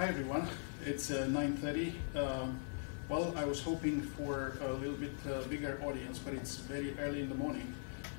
Hi everyone, it's uh, 9.30. Um, well, I was hoping for a little bit uh, bigger audience, but it's very early in the morning.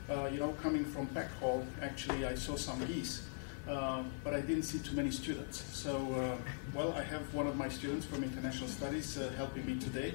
Uh, you know, coming from Peck Hall, actually I saw some geese, uh, but I didn't see too many students. So, uh, well, I have one of my students from International Studies uh, helping me today,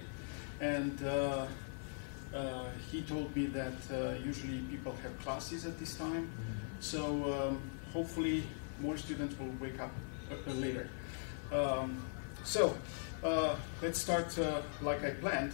and uh, he told me that usually people have classes at this time, so um, hopefully more students will wake up later. Um, so, uh, let's start uh, like I planned.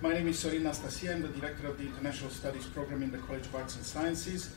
My name is Sorin Nastasia. I'm the director of the International Studies program in the College of Arts and Sciences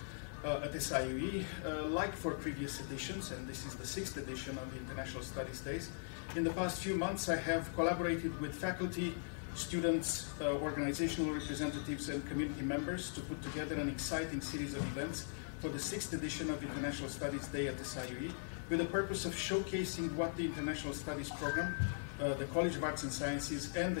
uh, at SIUE. Uh, like for previous editions, and this is the sixth edition of the International Studies Days, in the past few months I have collaborated with faculty, students, uh, organizational representatives, and community members to put together an exciting series of events for the sixth edition of International Studies Day at SIUE with the purpose of showcasing what the International Studies Program, uh, the College of Arts and Sciences, and the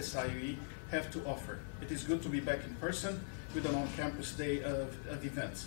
SIUE have to offer. It is good to be back in person with an on-campus day of, of events.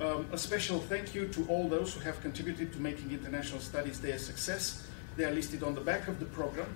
Um, a special thank you to all those who have contributed to making International Studies Day a success. They are listed on the back of the program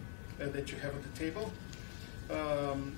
uh, that you have at the table. Um,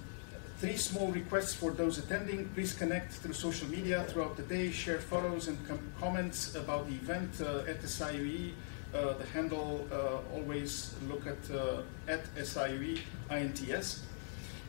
Three small requests for those attending. Please connect through social media throughout the day, share photos and com comments about the event uh, at SIUE. Uh, the handle, uh, always look at, uh, at SIUE INTS.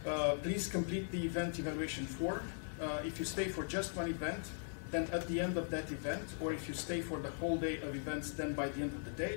Uh, please complete the event evaluation form. Uh, if you stay for just one event, then at the end of that event, or if you stay for the whole day of events, then by the end of the day,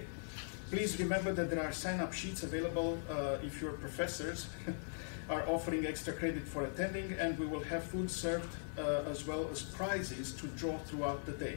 please remember that there are sign-up sheets available if you're professors are offering extra credit for attending, and we will have food served uh, as well as prizes to draw throughout the day.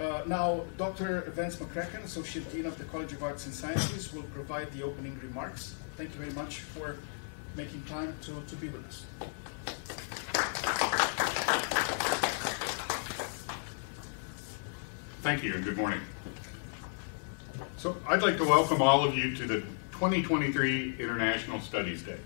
Uh, now, Dr. Vance McCracken, Associate Dean of the College of Arts and Sciences, will provide the opening remarks. Thank you very much for making time to, to be with us. Thank you and good morning. So I'd like to welcome all of you to the 2023 International Studies Day.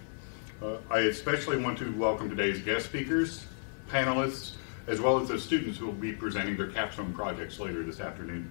Uh, I especially want to welcome today's guest speakers, panelists, as well as the students who will be presenting their capstone projects later this afternoon.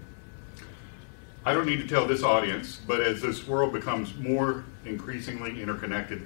I don't need to tell this audience, but as this world becomes more increasingly interconnected,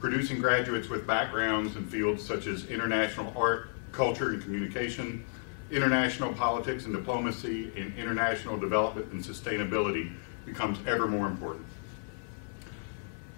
producing graduates with backgrounds in fields such as international art, culture, and communication, international politics and diplomacy, and international development and sustainability becomes ever more important.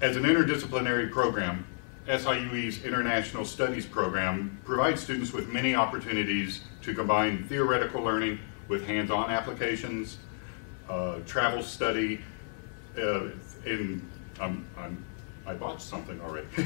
As an interdisciplinary program, SIUE's International Studies program provides students with many opportunities to combine theoretical learning with hands-on applications, uh, travel study, uh, in, um, i bought something already.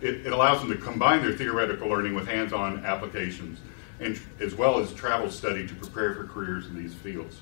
it, it, allows them to combine their theoretical learning with hands-on applications, and as well as travel study to prepare for careers in these fields.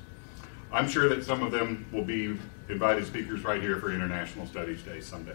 I'm sure that some of them will be invited speakers right here for International Studies Day someday.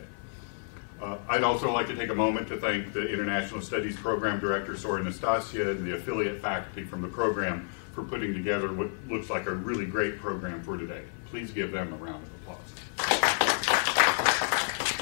Uh, I'd also like to take a moment to thank the International Studies Program Director, Sorin Nastasia, and the affiliate faculty from the program for putting together what looks like a really great program for today. Please give them a round of applause.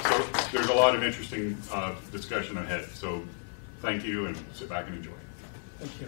So there's a lot of interesting uh, discussion ahead, so thank you and sit back and enjoy. Thank you.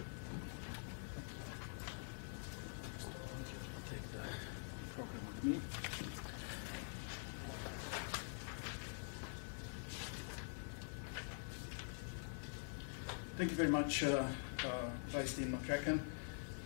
Take the program with me. Thank you very much, uh, uh, Vice Dean McCracken.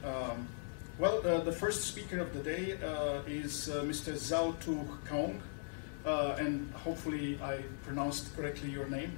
Um, well, uh, the first speaker of the day uh, is uh, Mr. Zaw Tu Hkawng, uh, and hopefully I pronounced correctly your name,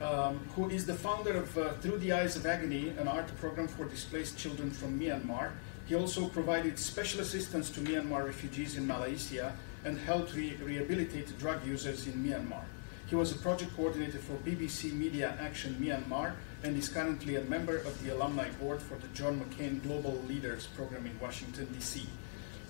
um, who is the founder of Through the Eyes of Agony, an art program for displaced children from Myanmar. He also provided special assistance to Myanmar refugees in Malaysia and helped re rehabilitate drug users in Myanmar. He was a project coordinator for BBC Media Action Myanmar and is currently a member of the alumni board for the John McCain Global Leaders Program in Washington, D.C.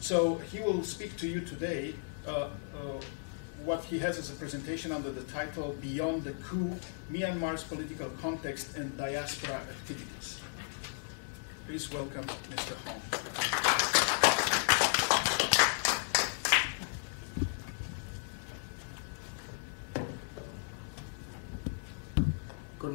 So he will speak to you today uh, uh, what he has as a presentation under the title Beyond the Coup, Myanmar's Political Context and Diaspora Activities. Please welcome Mr. Hkawng.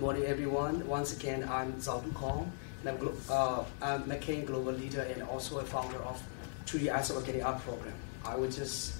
Good morning, everyone. Once again, I'm Zaw Hkawng, and I'm, uh, I'm McCain Global Leader and also a founder of Through the Eyes of Agony Art Program. I will just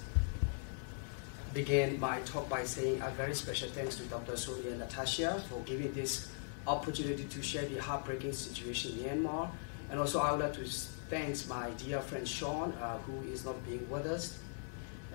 begin my talk by saying a very special thanks to Dr. Sorin Nastasia for giving this opportunity to share the heartbreaking situation in Myanmar. And also I would like to thank my dear friend Sean, uh, who is not being with us.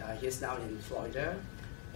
Uh, he is now in Florida.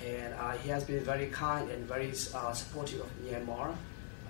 And uh, he has been very kind and very uh, supportive of Myanmar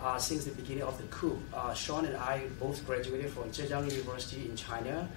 uh, since the beginning of the coup. Sean and I both graduated from Zhejiang University in China.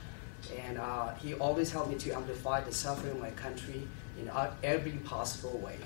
And he always helped me to amplify the suffering of my country in every possible way.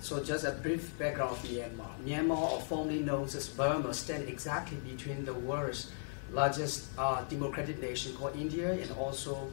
So just a brief background of Myanmar. Myanmar, or formerly known as Burma, stands exactly between the world's largest uh, democratic nation called India and also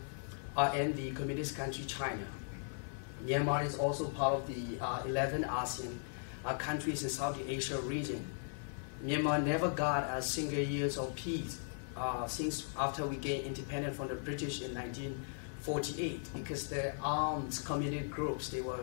uh, and the communist country China. Myanmar is also part of the uh, 11 ASEAN uh, countries in South Asia region. Myanmar never got a single year of peace uh, since after we gained independence from the British in 1948 because the armed communist groups, they were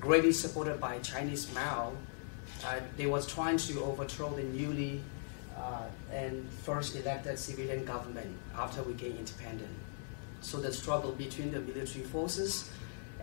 greatly supported by Chinese Mao. Uh, they was trying to overthrow the newly uh, and first elected civilian government after we gained independence. So the struggle between the military forces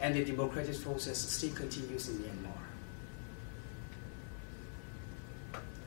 and the democratic forces still continues in Myanmar.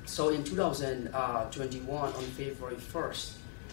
So in 2021, on February 1st,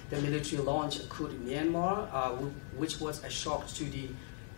the military launched a coup in Myanmar, uh, which was a shock to the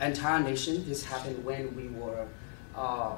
entire nation. This happened when we were uh,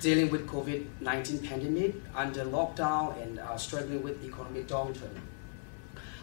dealing with COVID-19 pandemic under lockdown and uh, struggling with economic downturn.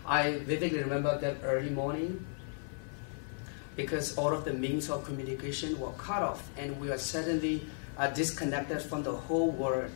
I vividly remember that early morning because all of the means of communication were cut off and we were suddenly uh, disconnected from the whole world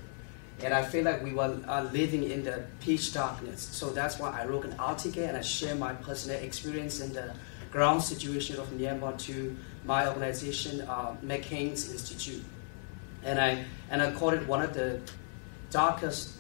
and I feel like we were uh, living in the pitch darkness. So that's why I wrote an article and I share my personal experience in the ground situation of Myanmar to my organization, uh, McCain's Institute. And I, and I called it one of the darkest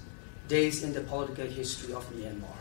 days in the political history of Myanmar.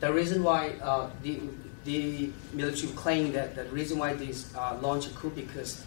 The reason why uh, the, the military claimed that the reason why they uh, launched a coup because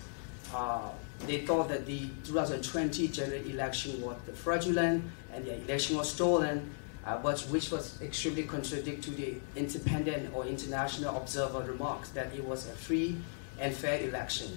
uh, they thought that the 2020 general election was fraudulent and the election was stolen, uh, but which was extremely contradictory to the independent or international observer remarks that it was a free and fair election.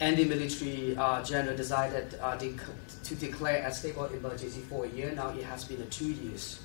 And the military uh, general decided uh, de to declare a state of emergency for a year. Now it has been two years.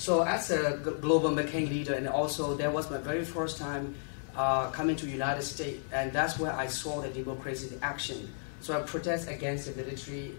So as a global McCain leader, and also that was my very first time uh, coming to United States, and that's where I saw the democracy action. So I protest against the military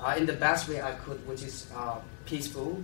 uh, in the best way I could, which is uh, peaceful.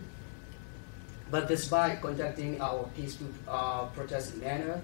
But despite conducting our peaceful uh, protest manner,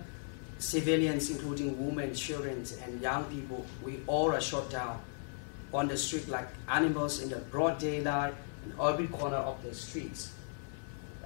civilians, including women, children, and young people, we all are shot down on the street like animals in the broad daylight in every corner of the streets.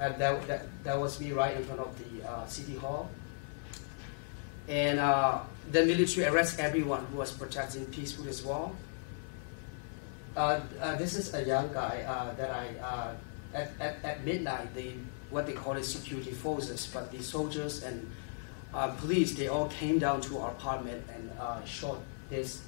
And that, that, that was me right in front of the uh, city hall and uh, the military arrests everyone who was protesting peaceful as well. Uh, uh, this is a young guy uh, that I, uh, at, at, at midnight, they, what they call it security forces, but the soldiers and uh, police, they all came down to our apartment and shot this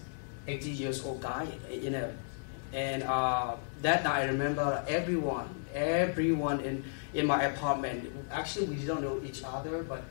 80 years old guy, you know. And that night I remember everyone, everyone in, in my apartment, actually we don't know each other, but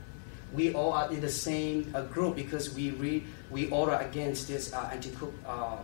we all are in the same uh, group because we re, we order against this uh, anti-coup uh,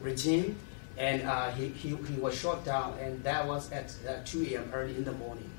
regime, and uh, he, he, he was shot down, and that was at 2 a.m. early in the morning.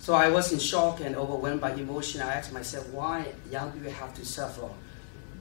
So I was in shock and overwhelmed by emotion. I asked myself, why young people have to suffer?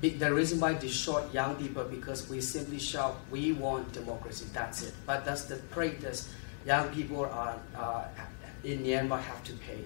The reason why they shot young people because we simply shout, we want democracy. That's it. But that's the price young people are uh, in Myanmar have to pay.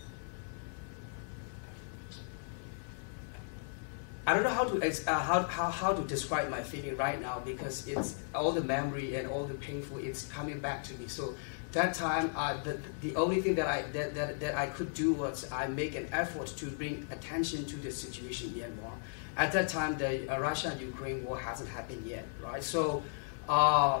I don't know how to uh, how, how, how to describe my feeling right now because it's all the memory and all the painful it's coming back to me. So that time, uh, the, the only thing that I that, that, that I could do was I make an effort to bring attention to the situation in Myanmar. At that time, the uh, Russia and Ukraine war hasn't happened yet, right? So uh,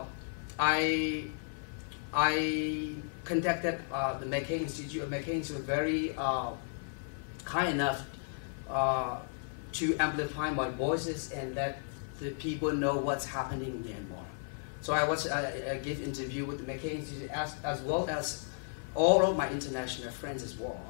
I I contacted uh, the McCain Institute. McCain Institute very uh, kind enough to amplify my voices and let the people know what's happening in Myanmar. So I was I, I interview with the McCain Institute as, as well as all of my international friends as well.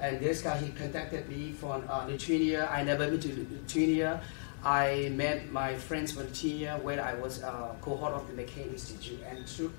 And this guy, he contacted me from uh, Lithuania. I never been to Lithuania. I met my friends from Lithuania when I was a cohort of the McCain Institute. And through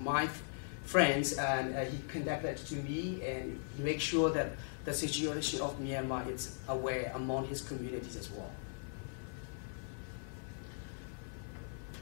my friends, and uh, he contacted to me and he make sure that the situation of Myanmar is aware among his communities as well.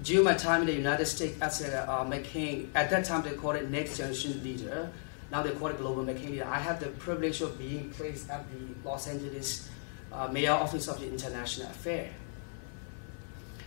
During my time in the United States as a uh, McCain, at that time they called it Next Generation Leader. Now they call it Global Leader. I had the privilege of being placed at the Los Angeles uh, Mayor Office of the International Affair.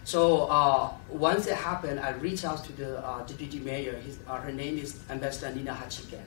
So uh, once it happened, I reached out to the uh, deputy mayor. His, uh, her name is Ambassador Nina Hachigian.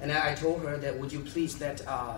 And I, I told her that would you please let uh,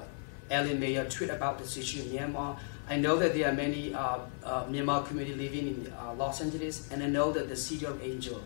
Ellen Mayor tweet about the situation in Myanmar. I know that there are many uh, uh, Myanmar community living in Los Angeles, and I know that the city of Angel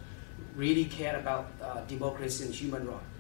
really care about democracy and human rights.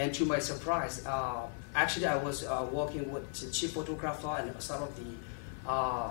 And to my surprise, uh, actually I was uh, working with the chief photographer and some of the uh,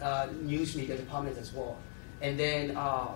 uh, news media department as well. And then uh,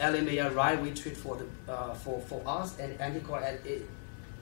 Mayor right we tweet for the uh, for for us, and and he called and, it,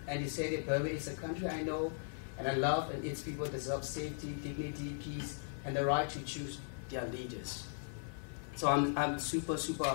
and he said that Burma is a country I know and I love, and its people deserve safety, dignity, peace, and the right to choose their leaders. So I'm, I'm super, super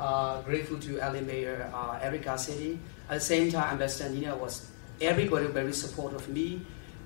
uh, grateful to Ali Mayor Eric Garcetti. At the same time, Ambassador Nina was everybody very supportive of me.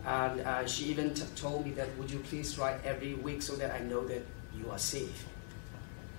And uh, she even told me that, would you please write every week so that I know that you are safe.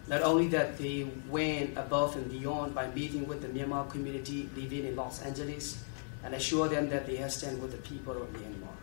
Not only that, they went above and beyond by meeting with the Myanmar community living in Los Angeles and assure them that they stand with the people of Myanmar.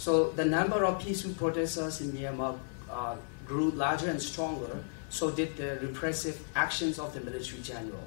So the number of peaceful protesters in Myanmar uh, grew larger and stronger, so did the repressive actions of the military general.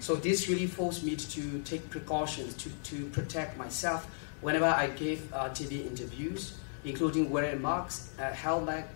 So this really forced me to take precautions to, to protect myself whenever I gave uh, TV interviews, including wearing masks, uh, helmet,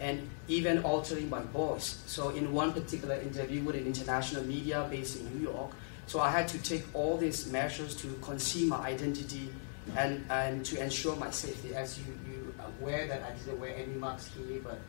and even altering my voice. So in one particular interview with an international media based in New York, so I had to take all these measures to conceal my identity and, and to ensure my safety. As you, you aware that I didn't wear any masks here, but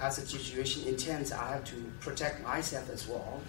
as the situation intense, I have to protect myself as well.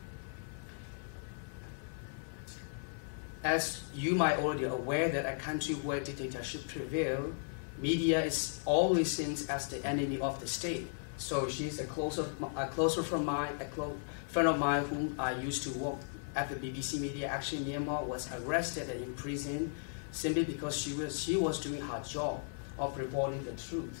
As you might already aware that a country where dictatorship prevail, media is always seen as the enemy of the state. So she's a closer, a closer from mine, a close friend of mine whom I used to work at the BBC Media Action Myanmar was arrested and imprisoned simply because she was, she was doing her job of reporting the truth.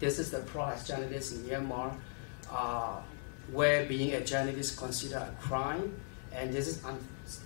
This is the price journalists in Myanmar, uh, where being a journalist considered a crime, and this is un-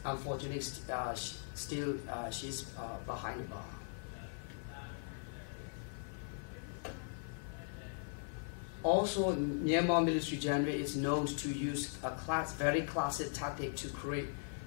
unfortunately st- uh, sh- still uh, she's uh, behind the bar. Also, Myanmar military general is known to use a class, very classic tactic to create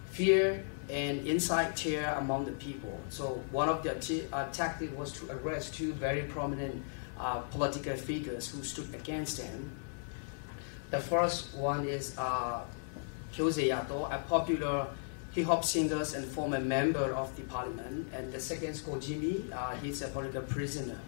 fear and inside terror among the people. So one of the t- uh, tactics was to arrest two very prominent uh, political figures who stood against him. The first one is uh, Yato, a popular hip hop singer and former member of the parliament. And the second is Ko Jimmy, uh, he's a political prisoner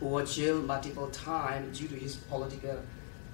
who was jailed multiple times due to his political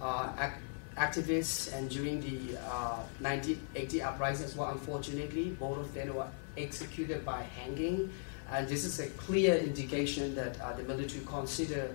uh, ac- activists. And during the uh, 1980 uprising as well, unfortunately, both of them were executed by hanging. And this is a clear indication that uh, the military consider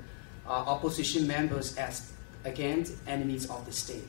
uh, opposition members as, again, enemies of the state.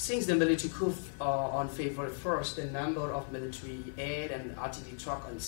Since the military coup uh, on February 1st, the number of military aid and artillery truck and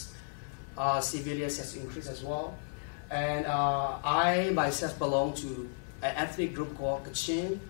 uh, civilians has increased as well. And uh, I myself belong to an ethnic group called Kachin.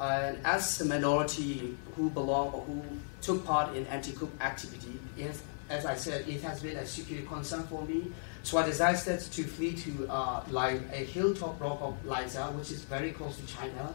And as a minority who belong or who took part in anti-coup activity, it has, as I said, it has been a security concern for me. So I decided to flee to uh, like a hilltop rock of Laiza, which is very close to China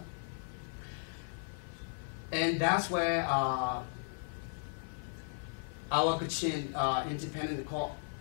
and that's where uh, our Kachin uh, independent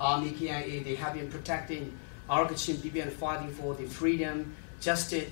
Army KIA, they have been protecting our Kachin people and fighting for the freedom, justice,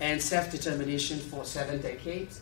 and self-determination for seven decades.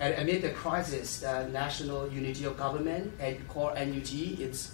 And amid the crisis, the National Unity of Government, and called NUG, it's,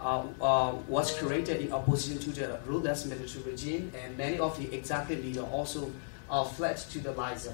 uh, uh, was created in opposition to the ruthless military regime, and many of the executive leaders also uh, fled to the Laiza.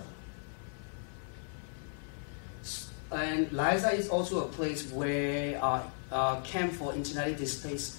And Laiza is also a place where uh, uh, camp for internally displaced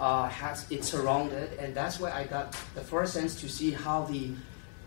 uh, has it surrounded, and that's where I got the first sense to see how the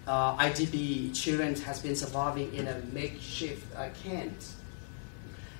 uh, IDP children has been surviving in a makeshift uh, camp.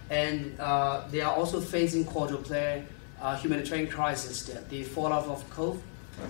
And uh, they are also facing quadruple uh, humanitarian crisis, the, the fallout of COVID,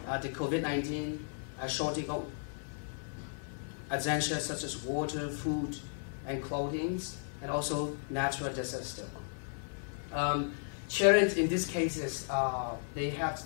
uh, the COVID-19, a shortage of essentials such as water, food, and clothing, and also natural disaster. Um, children in these cases, uh, they have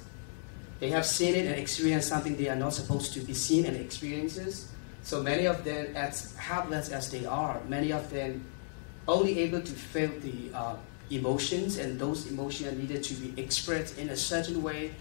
they have seen it and experienced something they are not supposed to be seen and experiences. So many of them, as helpless as they are, many of them only able to feel the uh, emotions, and those emotions are needed to be expressed in a certain way.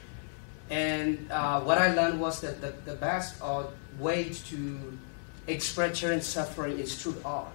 And uh, what I learned was that the, the best uh, way to express children's suffering is through art.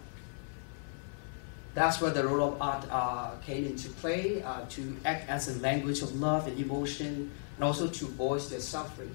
That's where the role of art uh, came into play uh, to act as a language of love and emotion, and also to voice their suffering.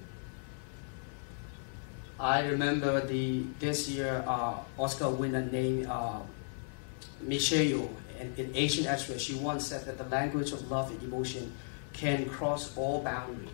I remember the this year uh, Oscar winner named uh, Michelle in, in Asian actress. She once said that the language of love and emotion can cross all boundaries.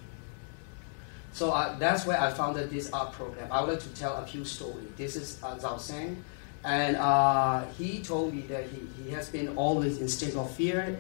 So uh, that's where I founded this art program. I would like to tell a few stories. This is uh, Zhao Sang, and uh, he told me that he, he has been always in state of fear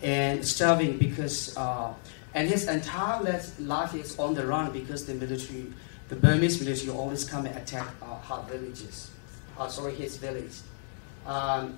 and starving because, uh, and his entire life is on the run because the military, the Burmese military always come and attack uh, her villages, uh, sorry, his village. Um,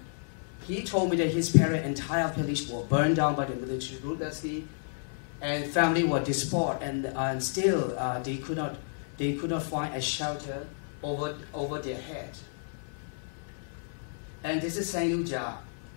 he told me that his parents' entire village were burned down by the military ruthlessly, and family were dispersed, and, and still uh, they could not they could not find a shelter over over their head. And this is Saint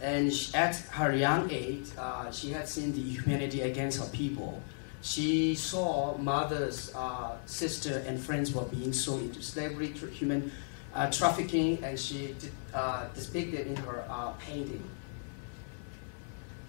and sh- at her young age, uh, she had seen the humanity against her people. She saw mothers, uh, sister, and friends were being sold into slavery, tr- human uh, trafficking, and she did, uh, depicted in her uh, painting.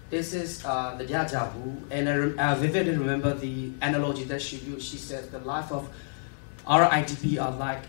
This is uh, the Yajabu, and I, rem- I vividly remember the analogy that she used. She said the life of our IDP are like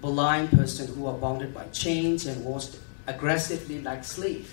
blind person who are bounded by chains and was aggressively like slave.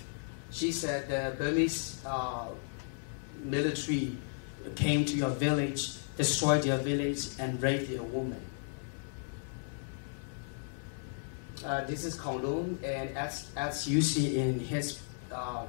She said the Burmese uh, military came to your village, destroyed your village, and raped your woman. Uh, this is Kowloon, and as, as you see in his uh,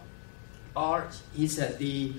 art, he said the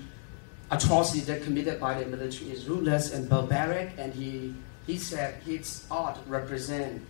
atrocity that committed by the military is ruthless and barbaric, and he, he said his art represent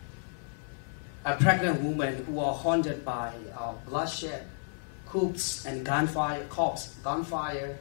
a pregnant woman who are haunted by uh, bloodshed, cooks and gunfire, cops, gunfire,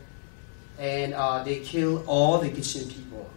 and uh, they kill all the Kachin people.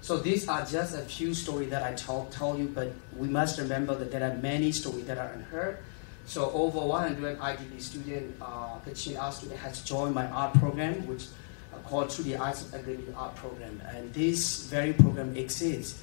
So these are just a few stories that I told, told you, but we must remember that there are many stories that are unheard. So over 100 IDP students, uh, Kachin art student has joined my art program, which uh, called Through the Eyes of Agreement Art Program. And this very program exists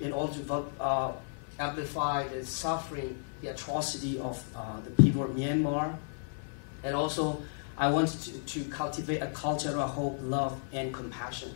in order to uh, amplify the suffering, the atrocity of uh, the people of Myanmar. And also, I want to, to cultivate a culture of hope, love, and compassion.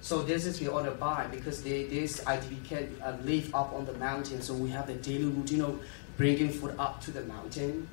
So this is the order by because they, this IDP can uh, live up on the mountain. So we have the daily routine of bringing food up to the mountain.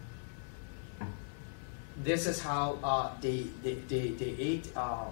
This is how uh, they, they, they, they eat uh,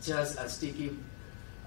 just a sticky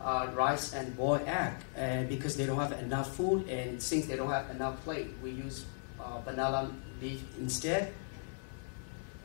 uh, rice and boiled egg because they don't have enough food and since they don't have enough plate, we use uh, banana leaf instead.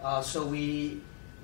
Uh, so we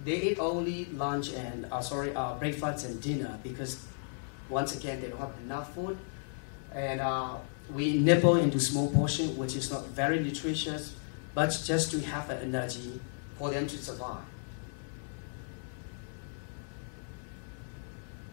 they eat only lunch and uh, sorry uh, breakfast and dinner because once again they don't have enough food and uh, we nibble into small portion which is not very nutritious but just to have the energy for them to survive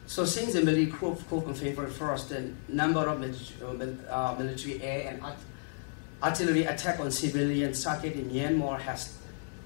so since the military coup, coup in February 1st, the number of military, uh, military air and art- artillery attack on civilian targets in Myanmar has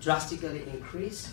drastically increased.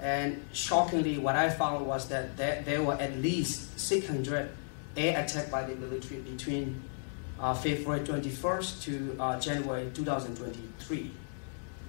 And shockingly, what I found was that there, there were at least 600 air attacks by the military between uh, February 21st to uh, January 2023,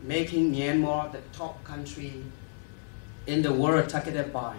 making Myanmar the top country in the world targeted by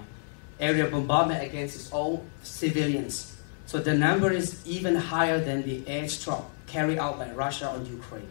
area bombardment against its own civilians. So the number is even higher than the airstrike carried out by Russia on Ukraine.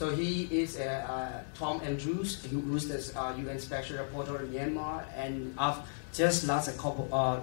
So he is uh, uh, Tom Andrews, who, who's the uh, UN Special Rapporteur in Myanmar, and af- just last a couple uh,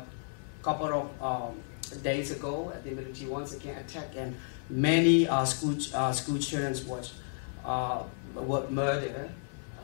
couple of um, days ago, the military once again attacked, and many uh, school uh, school children was were murdered.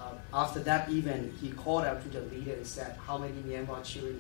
Uh, after that event, he called out to the leader and said, "How many Myanmar children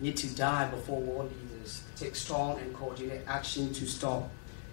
need to die before world leaders take strong and coordinated action to stop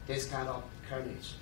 this kind of carnage?"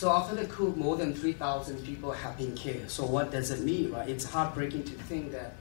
So after the coup, more than 3,000 people have been killed. So what does it mean, right? It's heartbreaking to think that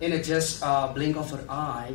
in a just uh, blink of an eye,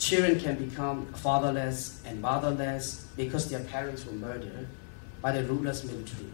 children can become fatherless and motherless because their parents were murdered by the ruthless military.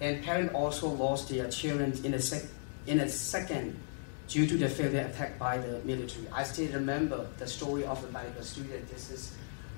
And parents also lost their children in a, sec- in a second due to the failure attack by the military. I still remember the story of a medical student. This is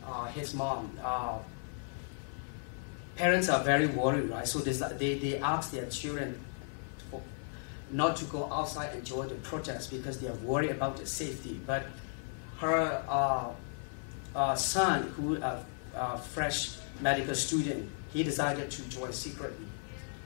uh, his mom. Uh, parents are very worried, right? So they, they ask their children for, not to go outside and join the protest because they are worried about the safety. But her uh, uh, son, who a uh, fresh medical student, he decided to join secretly.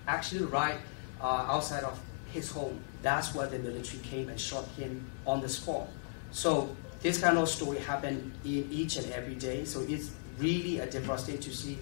Actually, right outside of his home, that's where the military came and shot him on the spot. So this kind of story happened in each and every day. So it's really a devastating to see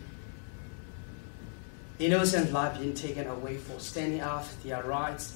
innocent life being taken away for standing up their rights.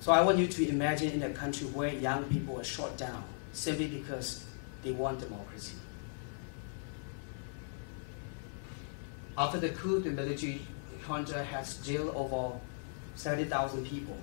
So I want you to imagine in a country where young people are shot down simply because they want democracy. After the coup, the military junta has jailed over 70,000 people.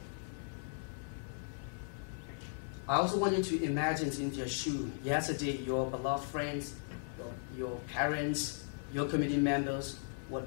I also want you to imagine in your shoe. Yesterday, your beloved friends, your, your parents, your community members were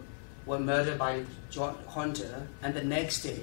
were murdered by John Hunter, and the next day,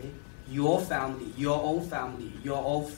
your family, your own family, your own,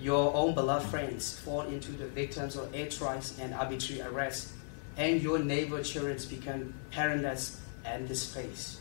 your own beloved friends fall into the victims of airstrikes and arbitrary arrests, and your neighbor children become parentless and displaced.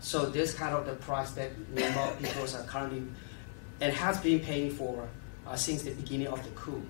So this kind of the price that Myanmar people are currently and has been paying for uh, since the beginning of the coup,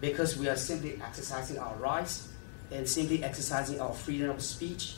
because we are simply exercising our rights and simply exercising our freedom of speech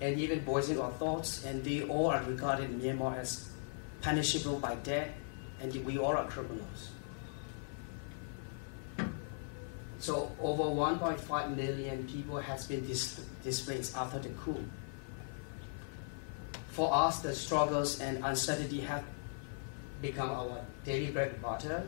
and even voicing our thoughts, and they all are regarded in Myanmar as punishable by death, and we all are criminals. So over 1.5 million people has been dis- displaced after the coup. For us, the struggles and uncertainty have become our daily bread and butter.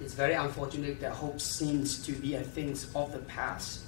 It's very unfortunate that hope seems to be a thing of the past,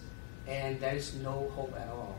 and there is no hope at all.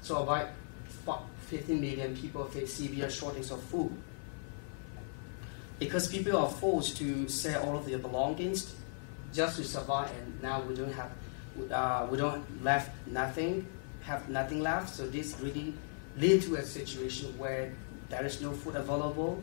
So about 15 million people face severe shortage of food. Because people are forced to sell all of their belongings just to survive, and now we don't have, uh, we don't left nothing, have nothing left. So this really lead to a situation where there is no food available,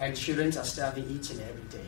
and children are starving each and every day.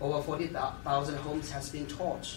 Over 40,000 homes has been torched.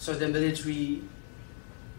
So the military,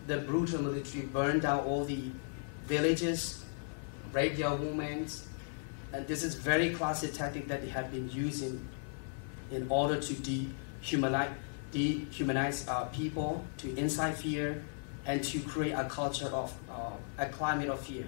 the brutal military burned down all the villages, raped their women, and this is very classic tactic that they have been using in order to dehumanize, dehumanize uh, people, to incite fear, and to create a culture of uh, a climate of fear.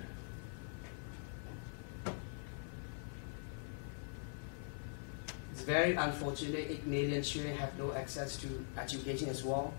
It's very unfortunate 8 million children have no access to education as well.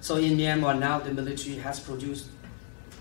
So in Myanmar now the military has produced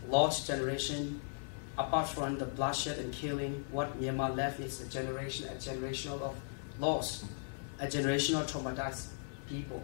large generation. Apart from the bloodshed and killing, what Myanmar left is a generation, a generation of loss, a generation of traumatized people.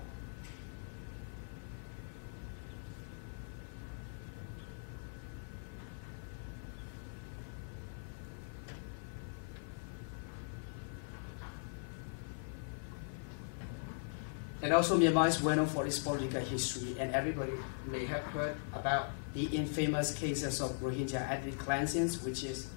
And also Myanmar is well known for its political history, and everybody may have heard about the infamous cases of Rohingya ethnic cleansing, which is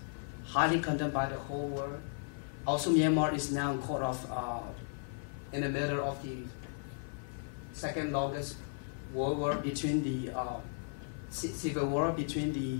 highly condemned by the whole world. Also, Myanmar is now caught of uh, in the middle of the second longest world war between the uh, civil war between the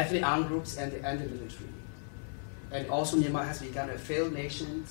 ethnic armed groups and the, and the military. And also, Myanmar has become a failed nation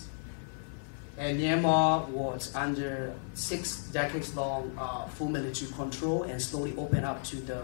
and Myanmar was under six decades long uh, full military control and slowly opened up to the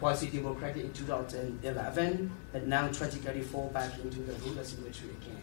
quasi democratic in 2011, but now tragically fall back into the rulers military again.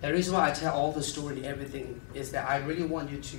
The reason why I tell all the story and everything is that I really want you to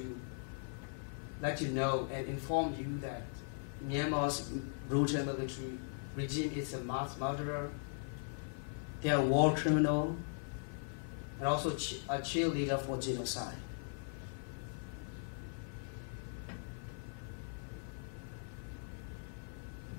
let you know and inform you that Myanmar's brutal military regime is a mass murderer they are war criminal and also a cheerleader for genocide.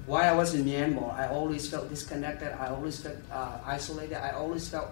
While I was in Myanmar, I always felt disconnected. I always felt uh, isolated. I always felt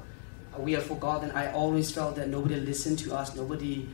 we are forgotten. I always felt that nobody listened to us. Nobody,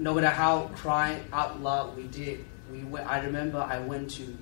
no matter how crying out loud we did, we went, I remember I went to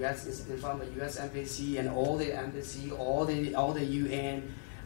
U.S. is in front of the U.S. embassy and all the embassy, all the all the UN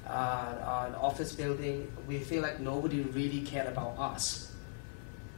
uh, uh, office building. We feel like nobody really cared about us.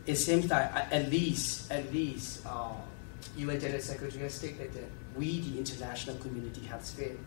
It seems uh, at least at least uh, UN General Secretary has stated that we, the international community, have failed,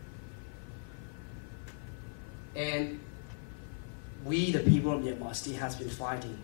and we, the people of Myanmar, still has been fighting.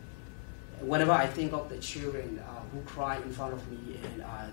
Whenever I think of the children uh, who cry in front of me and uh,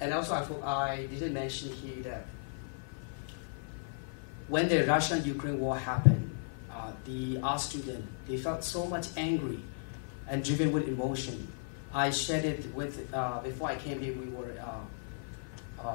and also, I, I didn't mention here that when the Russian-Ukraine war happened, uh, the art student they felt so much angry and driven with emotion. I shared it with uh, before I came here. We were uh, uh,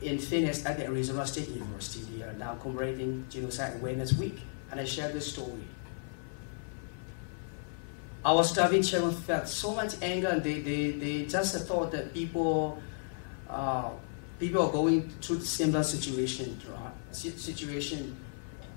in Phoenix at the Arizona State University. They are now commemorating Genocide Awareness Week, and I shared this story our starving children felt. So much anger and they, they, they just thought that people uh, people are going through the similar situation situation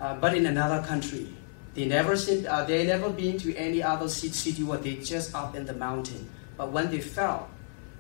uh, but in another country. They never seen, uh, they never been to any other city where they just up in the mountain. But when they felt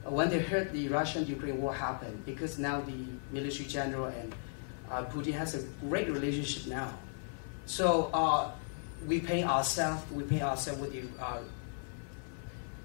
uh, when they heard the Russian-Ukraine war happened, because now the military general and uh, Putin has a great relationship now. So uh, we paint ourselves, we paint ourselves with the uh,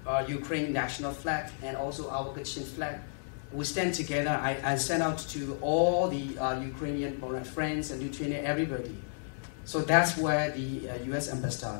uh, Ukraine national flag and also our Kachin flag. We stand together. I, I send out to all the uh, Ukrainian friends and Lithuanian, everybody. So that's where the U.S. Uh, ambassador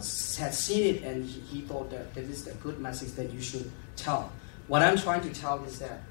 had seen it, and he, he thought that this is a good message that you should tell. What I'm trying to tell is that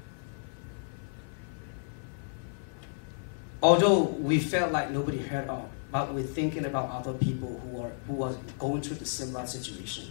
although we felt like nobody heard us, but we're thinking about other people who are who are going through the similar situation.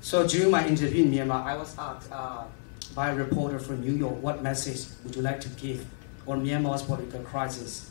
So during my interview in Myanmar, I was asked uh, by a reporter from New York, "What message would you like to give on Myanmar's political crisis?"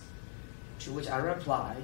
To which I replied,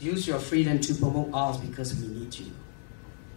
"Use your freedom to promote us because we need you."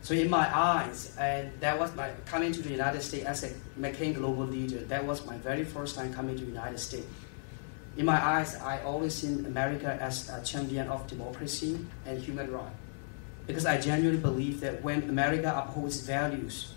So in my eyes, and that was my coming to the United States as a McCain global leader. That was my very first time coming to the United States in my eyes, I always seen America as a champion of democracy and human rights. Because I genuinely believe that when America upholds values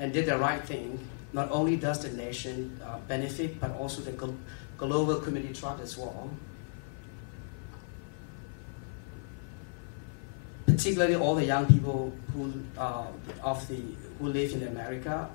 and did the right thing, not only does the nation uh, benefit, but also the global community trust as well. Particularly all the young people who uh, of the who live in America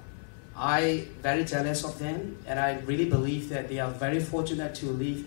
I very jealous of them, and I really believe that they are very fortunate to live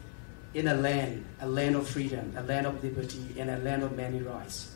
in a land, a land of freedom, a land of liberty, and a land of many rights.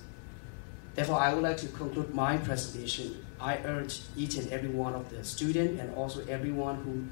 Therefore, I would like to conclude my presentation. I urge each and every one of the students and also everyone who,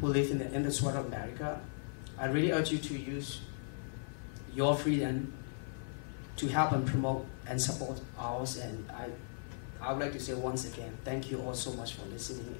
who live in the, in the Sword of America, I really urge you to use your freedom to help and promote and support ours. And I, I would like to say once again, thank you all so much for listening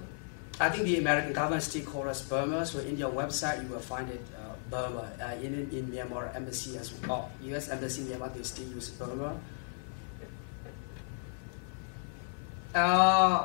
I think the American government still calls us Burma. So in your website, you will find it uh, Burma. Uh, in in Myanmar embassy as well, U.S. embassy in Myanmar, they still use Burma. Uh,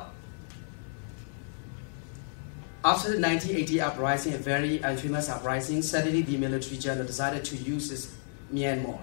after the 1980 uprising, a very infamous uprising, suddenly the military general decided to use this Myanmar.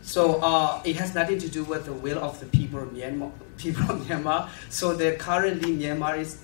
So uh, it has nothing to do with the will of the people of Myanmar. People of Myanmar. So the currently Myanmar is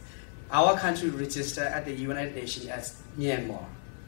our country registered at the United Nations as Myanmar.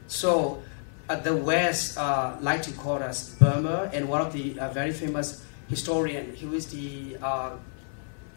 So uh, the West uh, like to call us Burma, and one of the uh, very famous historian, who is the uh,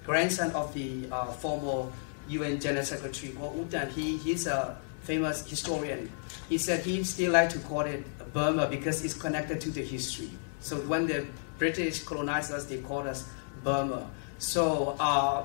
grandson of the uh, former UN General Secretary U Thant, he, he's a famous historian. He said he still like to call it Burma because it's connected to the history. So when the British colonized us, they called us Burma. So, uh,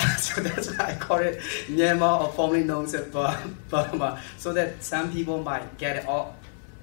so that's why I call it Myanmar or formerly known as Burma, so that some people might get it all,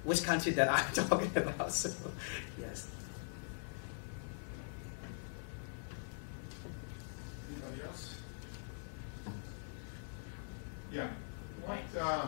which country that I'm talking about. So, yes. Anybody else? Yeah, what, uh,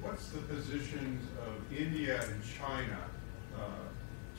what's the positions of India and China, uh,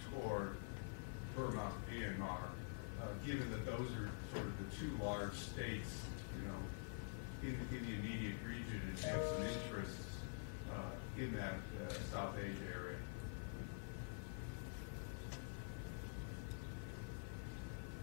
toward Burma,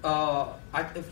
Uh, I, if,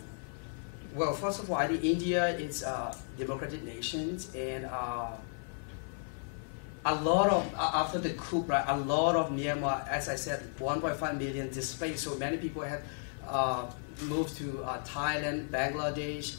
well, first of all, I think India is a democratic nation, and uh, a lot of uh, after the coup, right, a lot of Myanmar, as I said, 1.5 million displaced. So many people have uh, moved to uh, Thailand, Bangladesh,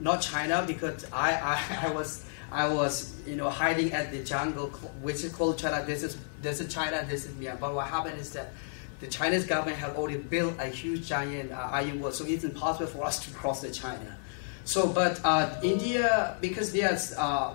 not China, because I, I, I was I was you know hiding at the jungle, which is called China. This is this is China, this is Myanmar. But what happened is that the Chinese government have already built a huge giant uh, iron wall, so it's impossible for us to cross the China. So, but uh, India, because there's uh,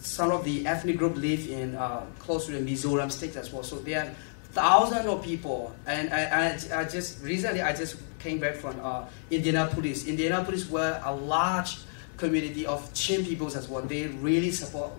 some of the ethnic group live in uh, close to the Mizoram state as well, so there are thousands of people. And I, I, I just recently I just came back from uh, Indianapolis. Indianapolis were a large community of Chin peoples as well. They really support,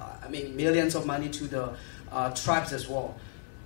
uh, I mean, millions of money to the tribes as well.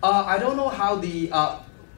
Uh, I don't know how the, uh,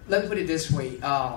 let me put it this way. Uh,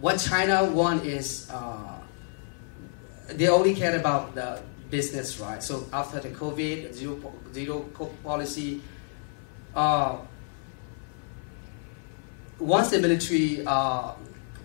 what China want is, uh, they only care about the business, right? So after the COVID, zero, zero policy, uh, once the military uh,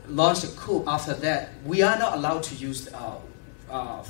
launched a coup after that, we are not allowed to use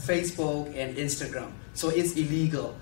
Facebook and Instagram. So it's illegal.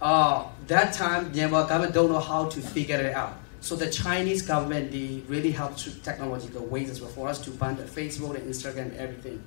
Uh, that time, Myanmar government don't know how to figure it out. So the Chinese government, they really help through technological ways as well for us to ban the Facebook and Instagram and everything.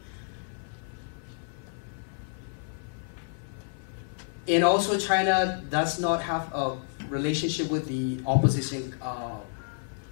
And also China does not have a relationship with the opposition uh,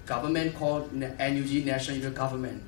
government called NUG, National Unity Government.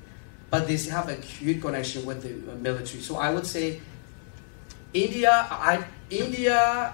But they have a huge connection with the military. So I would say India, I, India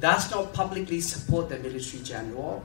does not publicly support the military general,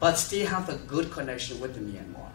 but still have a good connection with the Myanmar.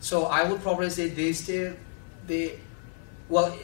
So I would probably say they still, they, well,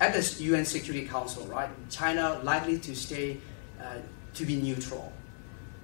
at the UN Security Council, right? China likely to stay, uh, to be neutral,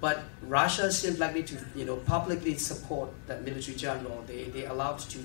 but Russia seems likely to, you know, publicly support the military general. They they allowed to,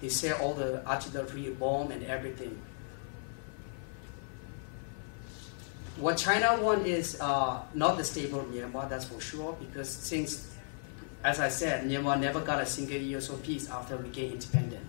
they sell all the artillery, bomb, and everything. What China want is uh, not the stable Myanmar, that's for sure, because since, as I said, Myanmar never got a single year of peace after we gained independence.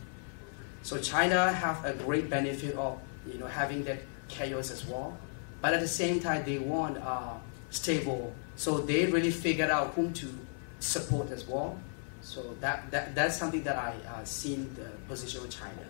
So China have a great benefit of you know having that chaos as well, but at the same time they want uh, stable. So they really figured out whom to support as well. So that, that that's something that I uh, seen the position of China.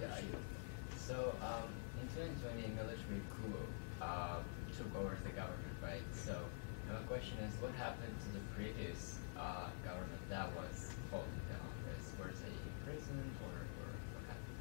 Yeah, I do. So, um, in 2020, military coup uh, took over the government, right? So, my question is, what happened to the previous uh, government that was holding the office? Was they in prison or, or what happened?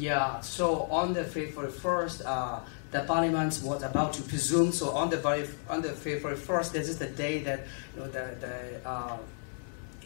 Yeah, so on the February 1st, uh, the parliament was about to presume. So on the very on the February first, this is the day that you know the the uh,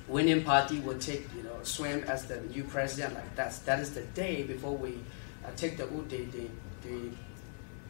winning party will take you know swim as the new president. Like that's that is the day before we uh, take the oath. The, the, the,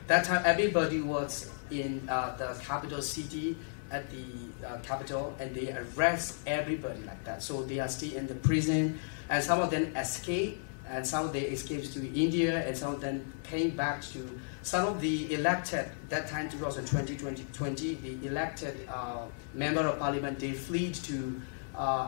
that time everybody was in uh, the capital city at the uh, capital and they arrest everybody like that. So they are still in the prison and some of them escape and some of them escaped to India and some of them came back to some of the elected that time 2020 2020 the elected uh, member of parliament they fled to uh,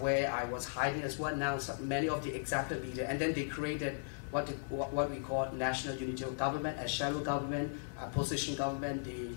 where I was hiding as well. Now some, many of the executive leaders and then they created what, the, what we call national unity of government a shadow government a position government. They,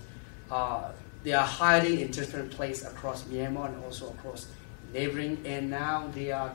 uh, they are hiding in different places across Myanmar and also across neighboring. And now they are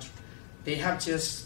they have just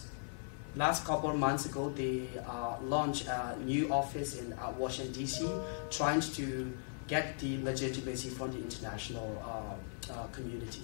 last couple of months ago, they uh, launched a new office in uh, Washington, D.C., trying to get the legitimacy from the international uh, uh community.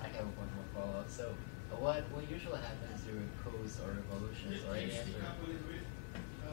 I have one more follow-up. So, what what usually happens during coups or revolutions or any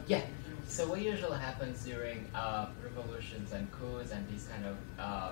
Yeah. So what usually happens during uh, revolutions and coups and these kind of uh,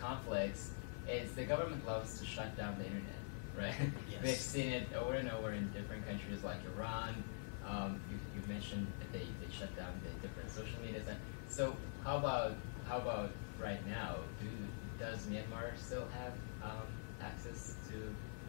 conflicts is the government loves to shut down the internet, right? Yes. We've seen it over and over in different countries like Iran. Um, you, you mentioned that they, they shut down the different social media. sites. So how about how about right now? Do does Myanmar still have um, access to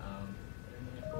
um, internet?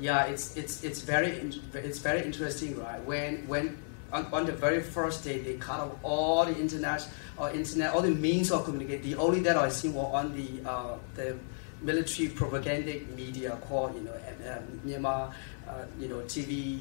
Yeah, it's it's it's very it's very interesting, right? When when on, on the very first day they cut off all the internet or internet, all the means of communication. The only that I see were on the uh, the military propaganda media called you know uh, Myanmar, uh, you know TV,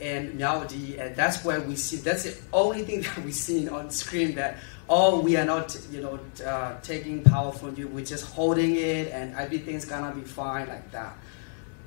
and Myawaddy, and that's where we see. That's the only thing that we see on screen that. Oh, we are not, you know, uh, taking power from you. We're just holding it, and everything's gonna be fine like that.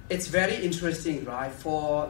It's very interesting, right? For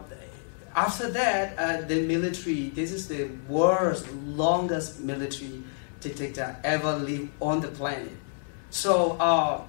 after that, uh, the military. This is the world's longest military dictator ever lived on the planet. So uh,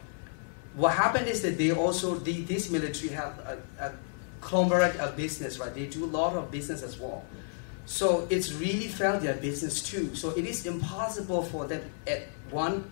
what happened is that they also, the, this military have a, a conglomerate of business, right? They do a lot of business as well. So it's really felt their business too. So it is impossible for them at one,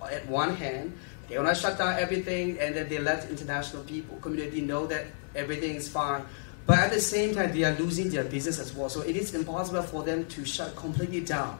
at one hand, they want to shut down everything and then they let international people, community know that everything is fine. But at the same time, they are losing their business as well. So it is impossible for them to shut completely down.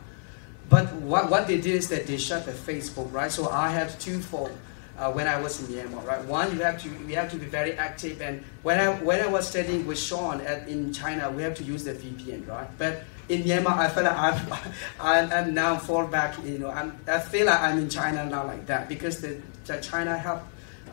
But what, what they did is that they shut the Facebook, right? So I have two phones uh, when I was in Myanmar, right? One, you have to we have to be very active, and when I when I was studying with Sean at, in China, we have to use the VPN, right? But in Myanmar, I feel like I'm, I'm, I'm now fall back, you know, I'm, I feel like I'm in China now like that because the, the China help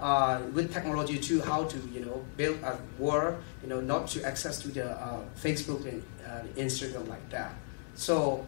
uh, with technology too, how to you know build a world, you know, not to access to the uh, Facebook and uh, Instagram like that. So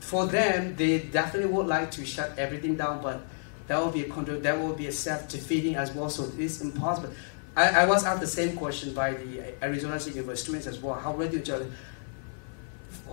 for them, they definitely would like to shut everything down, but that will be a control, that will be a self-defeating as well. So it's impossible. I, I was asked the same question by the Arizona State University students as well. How ready to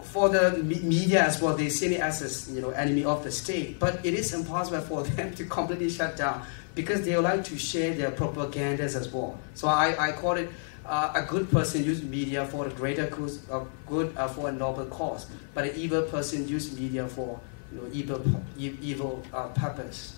for the media as well, they see it as you know enemy of the state, but it is impossible for them to completely shut down because they would like to share their propagandas as well. So I, I call it uh, a good person use media for a greater cause, uh, good uh, for a noble cause, but an evil person use media for you know, evil, evil uh, purpose.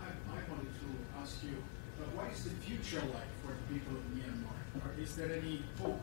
I, I wanted to ask you, uh, what is the future like for the people of Myanmar? Or is there any hope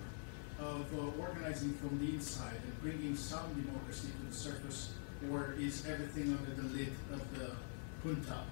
of uh, organizing from the inside and bringing some democracy to the surface, or is everything under the lid of the junta?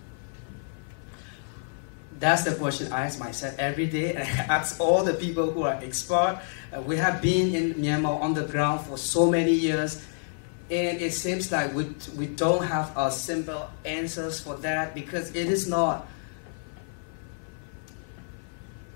That's the question I ask myself every day. I ask all the people who are expert. Uh, we have been in Myanmar on the ground for so many years, and it seems like we, we don't have a simple answers for that because it is not.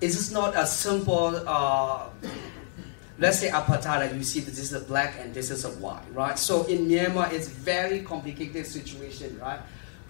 It is not a simple. Uh, let's say apartheid, you see that this is a black and this is a white, right? So in Myanmar, it's very complicated situation, right?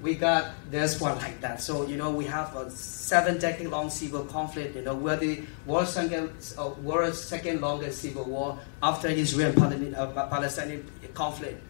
We got this one like that. So you know we have a seven decade long civil conflict. You know we're the world's second uh, world's second longest civil war after Israel and uh, Palestinian conflict.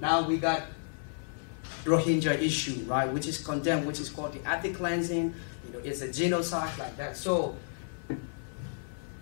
Now we got Rohingya issue, right, which is condemned, which is called the ethnic cleansing. You know, it's a genocide like that. So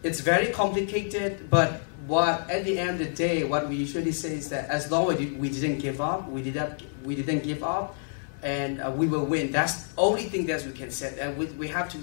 it's very complicated, but what at the end of the day, what we usually say is that as long as we didn't give up, we didn't we didn't give up, and uh, we will win. That's the only thing that we can say. And we, we have to.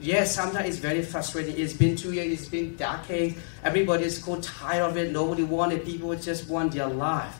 Yes, sometimes it's very frustrating. It's been two years. It's been decades. Everybody's so tired of it. Nobody wanted. It. People just want their life,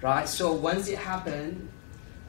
right? So once it happened,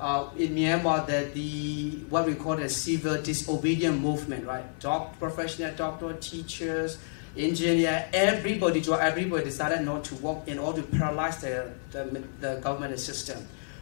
uh, in Myanmar that the what we call the civil disobedience movement, right? Doc, professional doctor, teachers, engineer, everybody, everybody decided not to work in order to paralyze the, the, the government system.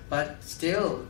But still,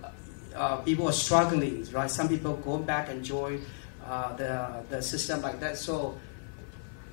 uh, people are struggling, right? Some people go back and join uh, the, the system like that. So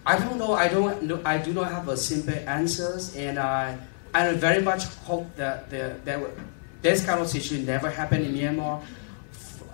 I don't know. I don't. Know, I do not have a simple answers, and I I very much hope that the, that this kind of situation never happen in Myanmar.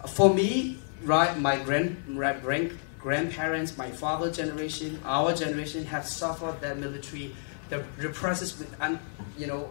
For me, right, my grand, my grand grandparents, my father generation, our generation have suffered that military, the represses, and you know,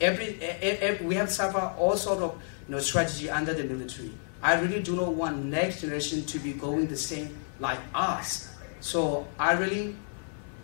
every, every, we have suffered all sort of you know strategy under the military. I really do not want next generation to be going the same like us. So I really,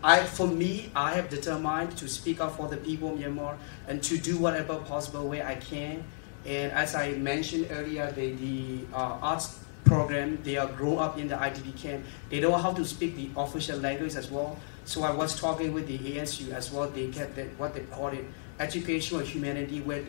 I for me, I have determined to speak up for the people of Myanmar and to do whatever possible way I can. And as I mentioned earlier, the, the uh, arts program. They are grown up in the IDP camp. They know how to speak the official language as well. So I was talking with the ASU as well. They get that what they call it educational humanity, where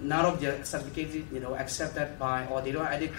none of their certificates, you know, accepted by or they don't have any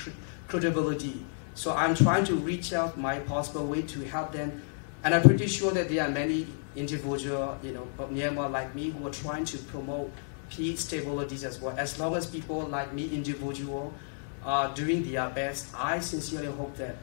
credibility. So I'm trying to reach out my possible way to help them, and I'm pretty sure that there are many individual, you know, of Myanmar like me who are trying to promote peace, stability as well. As long as people like me, individual, are doing their best. I sincerely hope that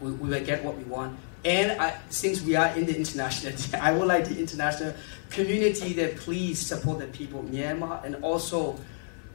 we, we will get what we want. And I, since we are in the international, I would like the international community that please support the people of Myanmar. And also,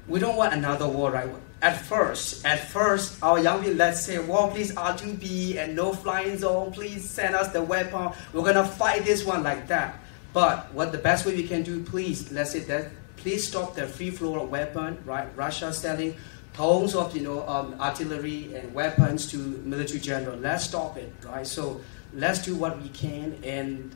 we don't want another war, right? At first, at first, our young people, let's say, well, please R2P and no flying zone, please send us the weapon. We're gonna fight this one like that. But what the best way we can do, please, let's say that, please stop the free flow of weapon, right? Russia selling tons of you know um, artillery and weapons to military general. Let's stop it, right? So let's do what we can, and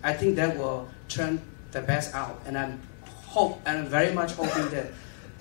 I think that will turn the best out. And I'm hope and I'm very much hoping that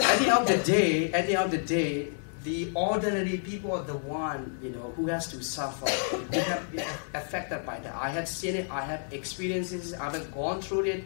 at the end of the day, at the end of the day, the ordinary people are the one you know who has to suffer, who have been affected by that. I have seen it, I have experiences, I have gone through it.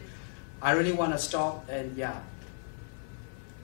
I really want to stop, and yeah,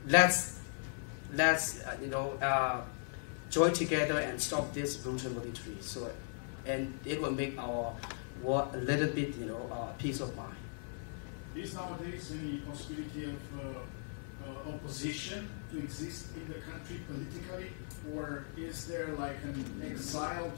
let's let's uh, you know uh, join together and stop this brutal military. So, and it will make our world a little bit you know uh, peace of mind. Is nowadays any possibility of uh, uh, opposition to exist in the country politically, or is there like an exiled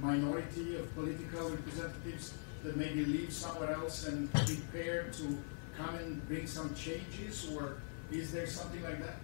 minority of political representatives that maybe live somewhere else and prepare to come and bring some changes, or is there something like that?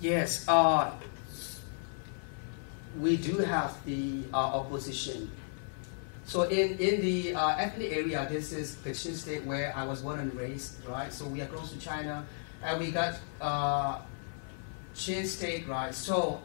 Yes, uh, we do have the uh, opposition. So in, in the uh, ethnic area, this is Kachin state where I was born and raised, right? So we are close to China, and we got uh, Chin state, right? So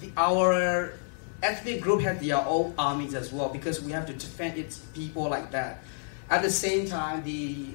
the, our ethnic group had their own armies as well because we have to defend its people like that. At the same time, the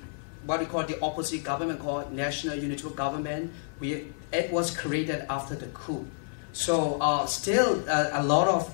what we call the opposite government called National Unity Government, we it was created after the coup. So uh, still uh, a lot of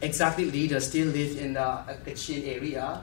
executive leaders still live in the Kachin area.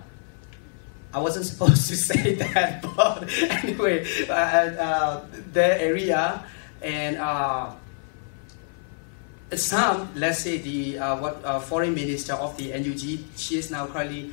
I wasn't supposed to say that, but anyway, uh, uh, their area and uh, some, let's say the uh, what uh, foreign minister of the NUG, she is now currently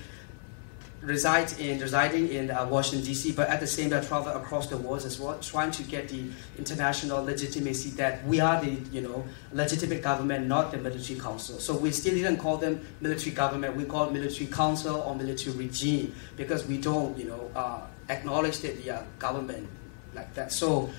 resides in residing in uh, Washington D.C., but at the same time travel across the world as well, trying to get the international legitimacy that we are the you know legitimate government, not the military council. So we still didn't call them military government. We call it military council or military regime because we don't you know uh, acknowledge that the are government like that. So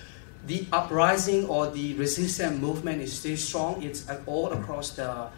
the uprising or the resistance movement is still strong. It's all across the uh,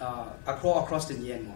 uh, across across the Myanmar.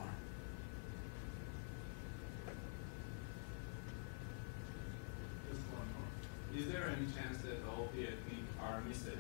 Is there any chance that all the ethnic armies that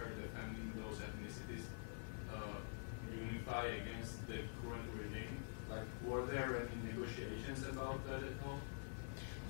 about that at all?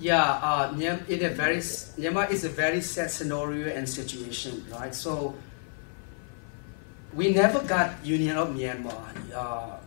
Yeah, uh, in a very, Myanmar is a very sad scenario and situation, right? So we never got Union of Myanmar uh,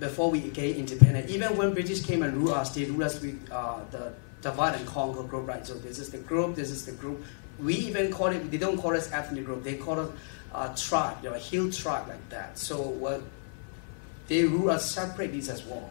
before we gained independence. Even when British came and ruled us, they ruled us with uh, the divide and conquer group, right? So this is the group, this is the group. We even call it, they don't call us ethnic group, they call us uh, tribe, you know, hill tribe like that. So what they rule us separately as well.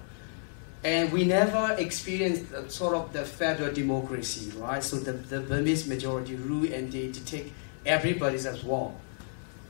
And we never experienced sort of the federal democracy, right? So the, the Burmese majority rule and they, they take everybody's as well.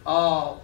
Uh,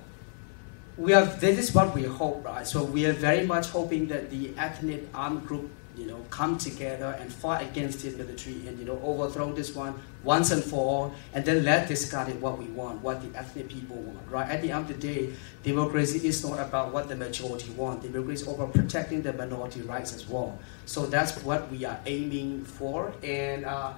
we are, this is what we hope, right? So we are very much hoping that the ethnic armed group, you know, come together and fight against the military and, you know, overthrow this one once and for all, and then let discard it what we want, what the ethnic people want, right? At the end of the day, democracy is not about what the majority want. Democracy is about protecting the minority rights as well. So that's what we are aiming for. And uh,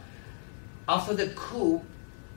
after the coup,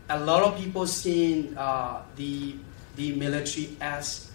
a lot of people seen uh, the the military as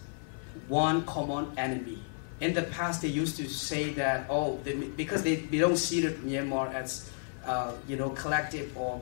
one common enemy. In the past, they used to say that oh, they, because they, they don't see the Myanmar as uh, you know collective or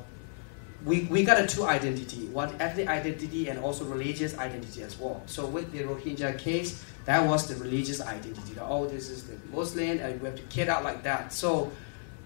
we, we got a two identity, one ethnic identity and also religious identity as well. So with the Rohingya case, that was the religious identity. That, oh, this is the Muslim, and we have to kid out like that. So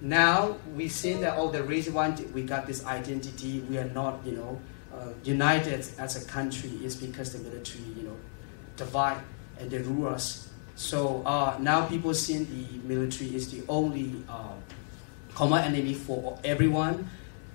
now we see that oh, the reason why we got this identity, we are not, you know, uh, united as a country is because the military, you know, divide and they rule us. So uh, now people see the military is the only uh, common enemy for everyone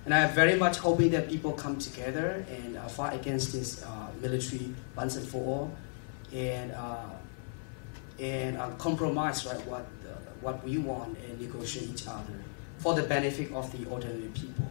and I'm very much hoping that people come together and uh, fight against this uh, military once and for all, and uh, and uh, compromise right what uh, what we want and negotiate each other for the benefit of the ordinary people.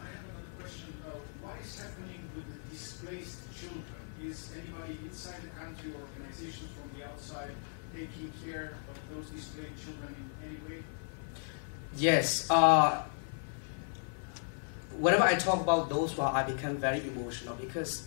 I have another question. Uh, what is happening with the displaced children? Is anybody inside the country or organizations from the outside taking care of those displaced children in any way? Yes. Uh, whenever I talk about those one, I become very emotional because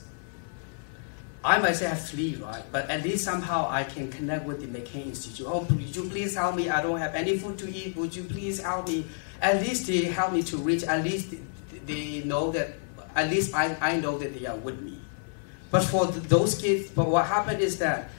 I myself have three, right? But at least somehow I can connect with the McCain Institute. Oh, would you please help me? I don't have any food to eat. Would you please help me? At least they help me to reach. At least they know that. At least I, I know that they are with me. But for th- those kids, but what happened is that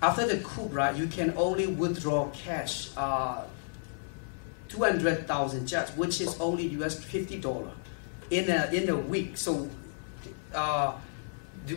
after the coup, right, you can only withdraw cash. Uh, 200,000 just, which is only US $50 in a, in a week. So uh,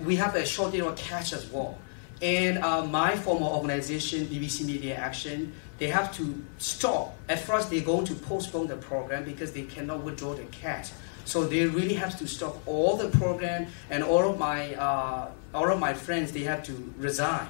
we have a shortage of cash as well. And uh, my former organization, BBC Media Action, they have to stop. At first, they're going to postpone the program because they cannot withdraw the cash. So they really have to stop all the program, and all of my uh, all of my friends they have to resign.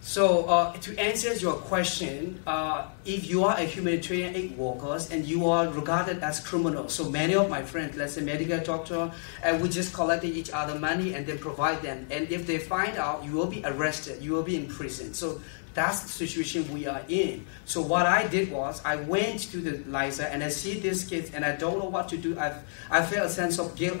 So uh, to answer your question, uh, if you are a humanitarian aid worker and you are regarded as criminal, so many of my friends, let's say medical doctor, and we just collected each other money and then provide them. And if they find out, you will be arrested, you will be in prison. So that's the situation we are in. So what I did was I went to the Laiza and I see these kids and I don't know what to do. I I felt a sense of guilt.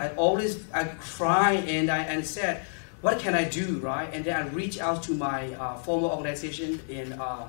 I always I cry and I and said what can I do, right? And then I reach out to my uh, former organization in uh,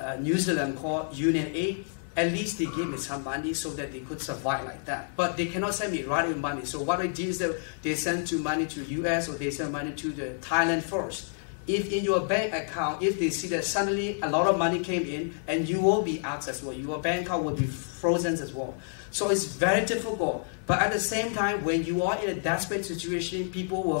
uh, New Zealand called Union Aid. At least they gave me some money so that they could survive like that. But they cannot send me right away money. So what I did is that they send to money to US or they send money to the Thailand first. If in your bank account, if they see that suddenly a lot of money came in and you will be out as well, your bank account will be frozen as well. So it's very difficult. But at the same time, when you are in a desperate situation, people will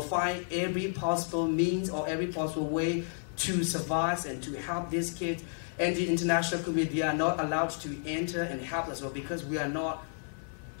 find every possible means or every possible way to survive and to help these kids. And the international community are not allowed to enter and help as well because we are not,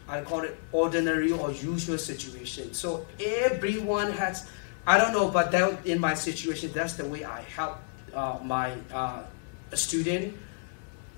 I call it ordinary or usual situation. So everyone has, I don't know, but that in my situation, that's the way I help uh, my uh, student.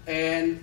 And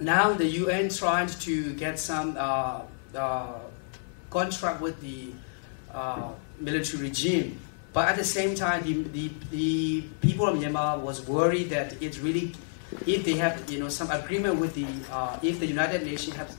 now the UN trying to get some uh, contract with the uh, military regime. But at the same time, the, the, the people of Myanmar was worried that it really, if they have you know some agreement with the, uh, if the United Nations have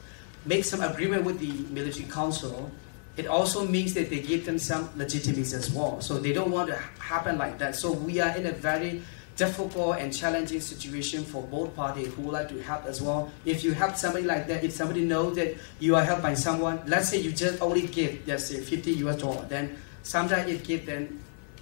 make some agreement with the military council, it also means that they give them some legitimacy as well. So they don't want to happen like that. So we are in a very difficult and challenging situation for both parties who would like to help as well. If you help somebody like that, if somebody knows that you are helped by someone, let's say you just only give, let's say 50 US dollar, then sometimes it give them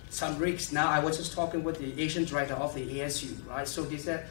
some risks. Now I was just talking with the Asian director of the ASU, right? So they said,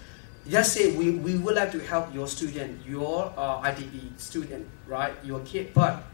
just say we, we would like to help your student, your uh, IDP student, right, your kid, but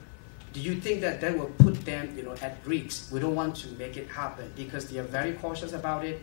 do you think that that will put them, you know, at risk? We don't want to make it happen because they are very cautious about it.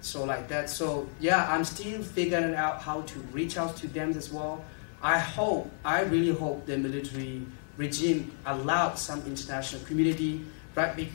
So like that. So yeah, I'm still figuring out how to reach out to them as well. I hope, I really hope the military regime allows some international community, right? It,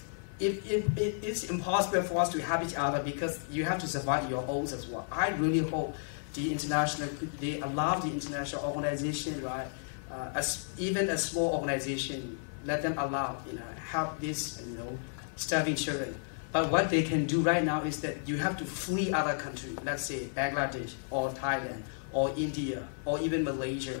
it, it, it's impossible for us to help each other because you have to survive your own as well. I really hope the international, they allow the international organization, right? Uh, as, even a small organization, let them allow, you know, help these, you know, starving children. But what they can do right now is that you have to flee other countries, let's say Bangladesh or Thailand or India or even Malaysia.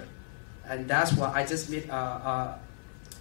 And that's why I just met, uh, uh,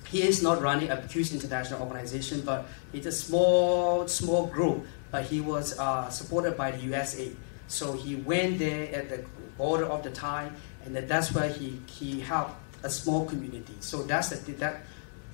he is not running a huge international organization, but it's a small, small group, but he was uh, supported by the USA. So he went there at the border of the Thai, and that's where he, he helped a small community. So that's the, that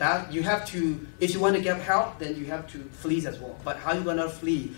that you have to if you want to get help then you have to flee as well. But how you gonna flee?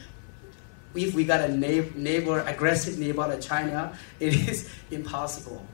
If we got a neighbor, neighbor aggressive neighbor like china it is impossible.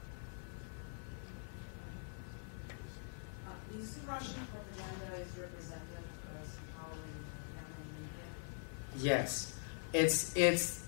Uh, you see Russian propaganda is represented as power in media? yes. It's it's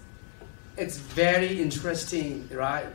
it's very interesting right?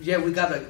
Yeah we got a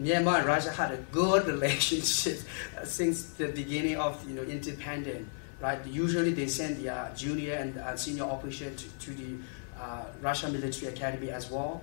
Myanmar and Russia had a good relationship since the beginning of you know independent. Right? Usually they send the uh, junior and uh, senior officer to, to the uh, Russian military academy as well.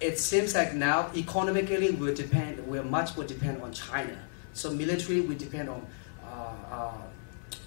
It seems like now economically we depend, we're much more depend on China. So military we depend on uh, uh,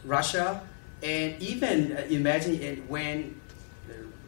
Russia, and even uh, imagine it when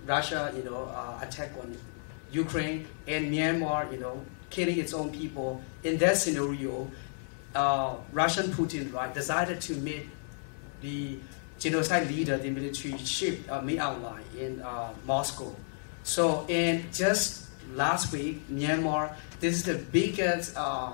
Russia, you know, attack on Ukraine and Myanmar, you know, killing its own people. In that scenario, uh, Russian Putin right decided to meet the genocide leader, the military chief, uh, Min Aung Hlaing in uh, Moscow. So, in just last week, Myanmar, this is the biggest uh,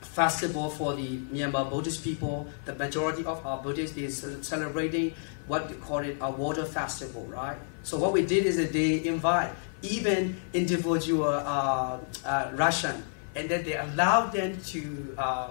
festival for the Myanmar Buddhist people. The majority of our Buddhists is celebrating what we call it a water festival, right? So what we did is that they invite even individual uh, uh, Russian, and then they allowed them to uh,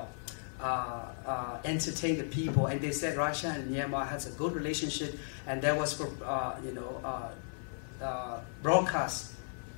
uh, uh, entertain the people. And they said Russia and Myanmar has a good relationship, and that was for you know broadcast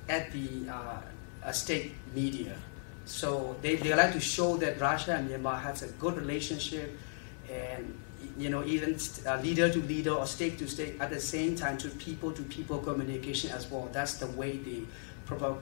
at the state media. So they, they like to show that Russia and Myanmar has a good relationship, and you know, even uh, leader to leader or state to state at the same time to people to people communication as well. That's the way they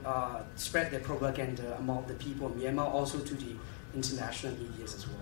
uh, spread their propaganda among the people of Myanmar, also to the international media as well.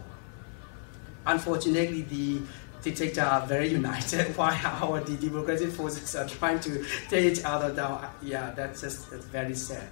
Unfortunately, the dictators are very united while our the democratic forces are trying to take each other down. Yeah, that's just that's very sad.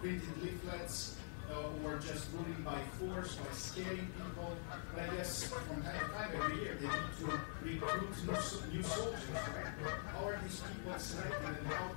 printed leaflets uh, or just ruling by force, by scaring people. But I guess from time to time every year they need to recruit new, new soldiers, right? How are these people selected and how,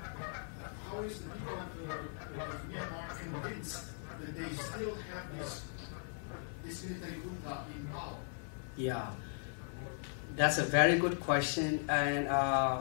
how is the people of, uh, of Myanmar convinced that they still have this, this military junta in power? Yeah, that's a very good question. And uh,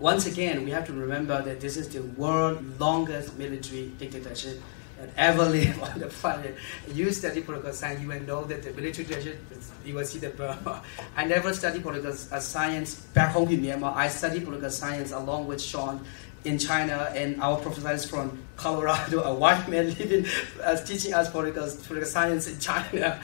once again, we have to remember that this is the world's longest military dictatorship that ever lived on the planet. You study political science, you will know that the military dictatorship, you will see the Burma. I never studied political uh, science back home in Myanmar. I studied political science along with Sean in China, and our professor is from Colorado, a white man living, uh, teaching us political, political science in China.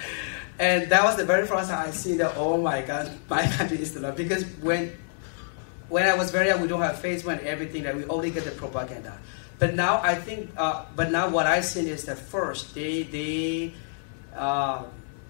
And that was the very first time I see that, oh my God, my country is the law. Because when when I was very young, we don't have Facebook and everything that we only get the propaganda. But now I think, uh, but now what I see is that first they they uh,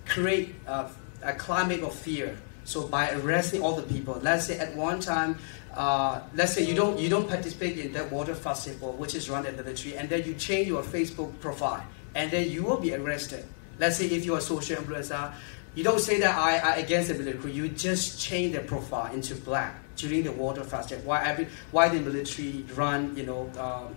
create a, a, climate of fear. So by arresting all the people, let's say at one time uh, let's say you don't you don't participate in that water festival, which is run at the military, and then you change your Facebook profile, and then you will be arrested. Let's say if you're a social influencer, you don't say that I I against the military. You just change the profile into black during the water festival. Why every why the military run you know um,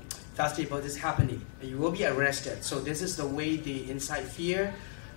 festival is happening? You will be arrested. So this is the way they incite fear.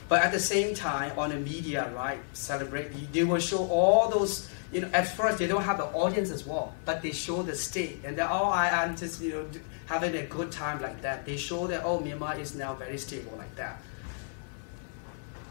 But at the same time, on the media, right, celebrate, they will show all those you know, at first they don't have an audience as well, but they show the state, and they're oh, I, I'm just you know having a good time like that. They show that oh, Myanmar is now very stable like that.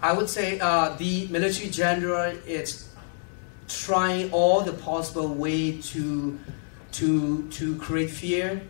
I would say uh, the military general is trying all the possible way to to to create fear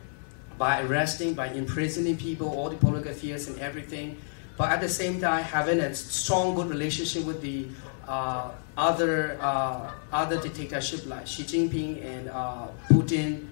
by arresting, by imprisoning people, all the political fears and everything. But at the same time, having a strong, good relationship with the uh, other uh, other dictatorship like Xi Jinping and uh, Putin,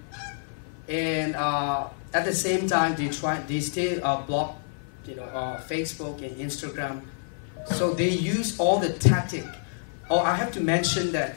and uh, at the same time they try they still uh, block you know uh, Facebook and Instagram, so they use all the tactic. Oh, I have to mention that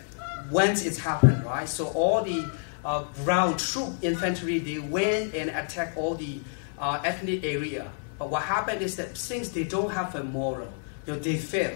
once it's happened, right? So all the uh, ground troop infantry they went and attack all the uh, ethnic area. But what happened is that since they don't have a moral, you know, they fail.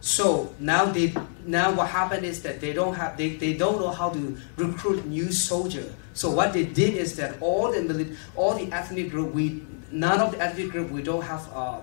So now they now what happened is that they don't have they, they don't know how to recruit new soldier. So what they did is that all the all the ethnic group we none of the ethnic group we don't have uh,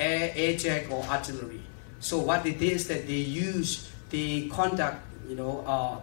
air air jack or artillery. So what they did is that they use the conduct you know uh,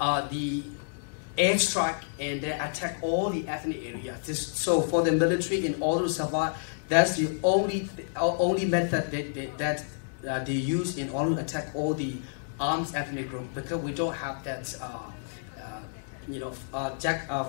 uh, the airstrike and then attack all the ethnic areas. So for the military in order to survive, that's the only only method that, that, that uh, they use in order to attack all the armed ethnic group because we don't have that, uh, uh, you know, uh, jet, uh,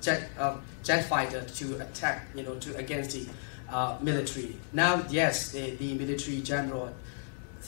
jet, uh, jet fighter to attack, you know, to against the uh, military. Now, yes, the, the military general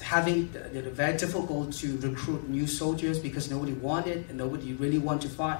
having the, the very difficult to recruit new soldiers because nobody wanted and nobody really want to fight.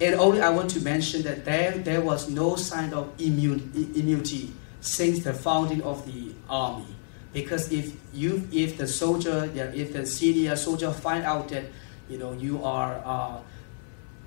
And only I want to mention that there there was no sign of immunity since the founding of the army. Because if you if the soldier if the senior soldier find out that you know you are uh,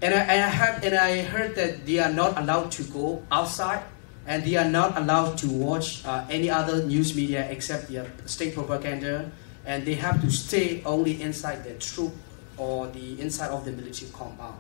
and I, and I have and I heard that they are not allowed to go outside and they are not allowed to watch uh, any other news media except the state propaganda and they have to stay only inside the troop or the inside of the military compound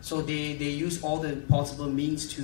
so they, they use all the possible means to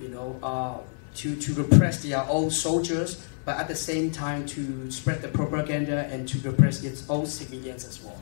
you know uh, to, to repress their own soldiers but at the same time to spread the propaganda and to repress its own civilians as well.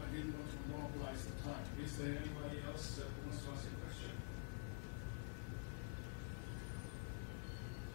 I didn't want to monopolize the time. Is there anybody else that wants to ask a question?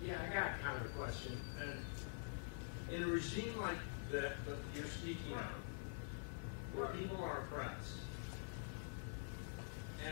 Yeah, I got kind of a question. And in a regime like that that you're speaking of, where people are oppressed,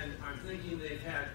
and I'm thinking they've had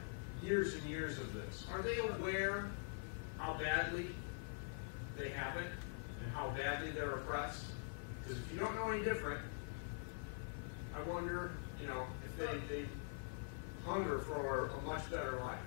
years and years of this, are they aware how badly they have it and how badly they're oppressed? Because if you don't know any different, I wonder, you know, if they, they hunger for a much better life.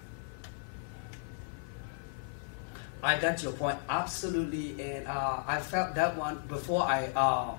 I got your point absolutely, and uh, I felt that one before I. Uh,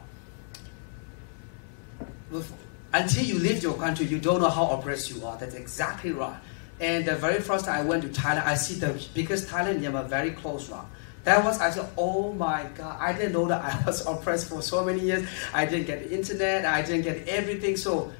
until you leave your country, you don't know how oppressed you are. That's exactly right. And the very first time I went to Thailand, I see the because Thailand and Myanmar very close, right? That was I said, oh my god, I didn't know that I was oppressed for so many years. I didn't get the internet, I didn't get everything. So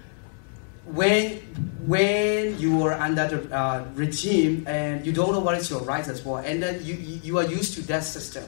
when when you are under the uh, regime and you don't know what is your rights as well, and then you you, are used to that system.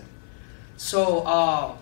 So. Uh,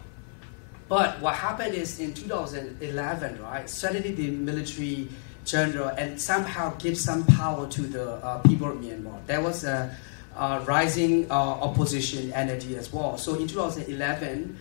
but what happened is in 2011, right? Suddenly the military general and somehow give some power to the uh, people of Myanmar. There was a, a rising uh, opposition energy as well. So in 2011,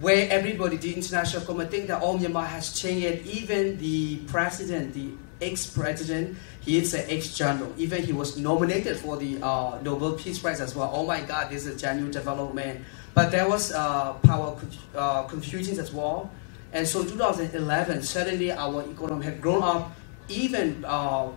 where everybody, the international community, think that all Myanmar has changed. Even the president, the ex-president, he is an ex-general. Even he was nominated for the uh, Nobel Peace Prize as well. Oh my God, this is a genuine development. But there was uh, power uh, confusion as well. And so 2011, suddenly our economy had grown up. Even uh,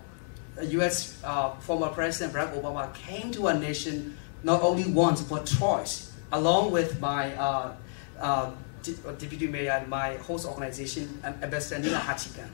U.S. Uh, former President Barack Obama came to our nation not only once but twice along with my uh, uh, de- uh, deputy mayor and my host organization, Ambassador Nina Hachigian.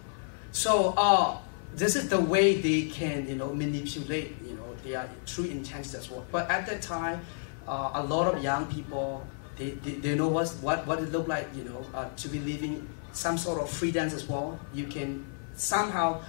So uh, this is the way they can, you know, manipulate, you know, their true intentions as well. But at that time, uh, a lot of young people, they, they, they know what's, what, what it looked like, you know, uh, to be living some sort of freedoms as well. You can somehow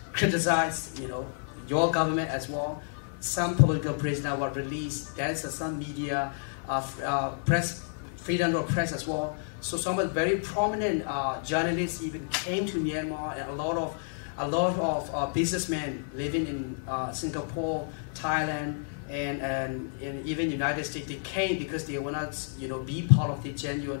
criticize, you know, your government as well. Some political prisoners were released. There's some media, uh, uh, press, freedom of press as well. So some of the very prominent uh, journalists even came to Myanmar, and a lot of a lot of uh, businessmen living in uh, Singapore, Thailand, and, and, and even United States, they came because they want to, you know, be part of the genuine,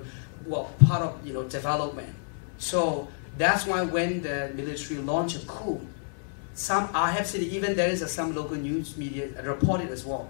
well, part of, you know, development. So that's why when the military launched a coup, some I have seen even there is a, some local news media reported as well.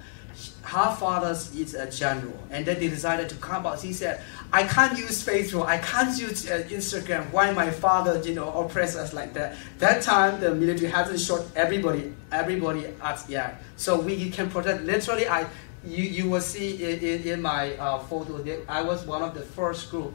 Her father is a general, and then they decided to come out. He said, "I can't use Facebook. I can't use uh, Instagram. Why my father, you know, oppress us like that?" That time the military hasn't shot everybody. Everybody asked, yeah. So we can protect. Literally, I you, you will see in, in, in my uh, photo. That I was one of the first group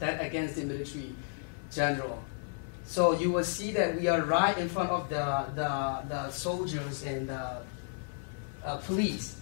that against the military general. So you will see that we are right in front of the, the, the soldiers and the uh, police.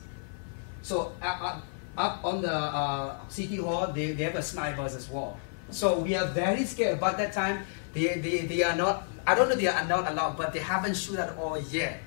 So up, up, up on the uh, city hall, they, they have a snipers as well. So we are very scared. But that time, they, they, they are not, I don't know they are not allowed, but they haven't shoot at all yet.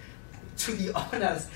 To be honest,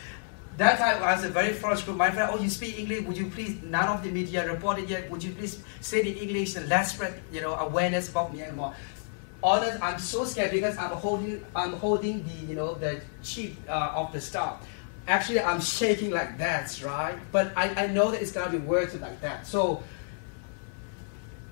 that time I was a very first group. My friend, oh, you speak English? Would you please? None of the media reported yet. Would you please say in English and let's spread, you know, awareness about Myanmar. Honest, I'm so scared because I'm holding, I'm holding the, you know, the chief uh, of the staff. Actually, I'm shaking like that, right? But I, I know that it's gonna be worth it like that. So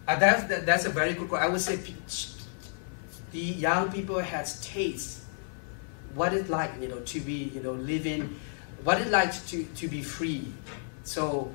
uh, that's that, that's a very good. question. I would say the young people has taste what it's like, you know, to be, you know, living, what it's like to, to be free. So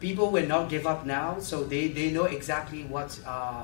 people will not give up now, so they, they know exactly what uh,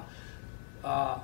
uh,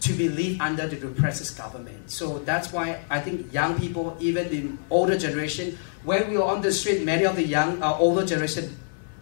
to be believe under the repressive government. So that's why I think young people, even the older generation, when we are on the street, many of the young, uh, older generation,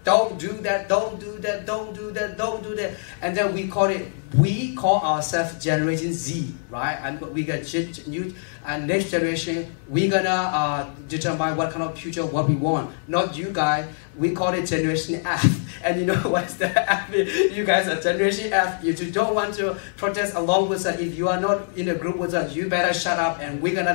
don't do that, don't do that, don't do that, don't do that. And then we call it, we call ourselves Generation Z, right? And we got new, and next generation, we're gonna uh, determine what kind of future, what we want. Not you guys, we call it Generation F. And you know what's the F? You guys are Generation F. If you don't want to protest along with us, if you are not in a group with us, you better shut up and we're gonna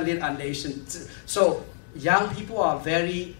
lead our nation. So young people are very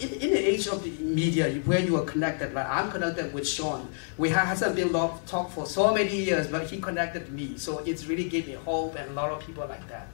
in, in the age of the media where you are connected, like I'm connected with Sean. We have, hasn't been talk for so many years, but he connected me. So it's really gave me hope and a lot of people like that.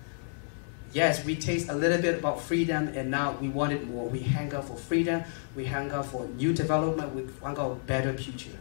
Yes, we taste a little bit about freedom and now we want it more. We hunger for freedom, we hunger for new development, we hunger for a better future.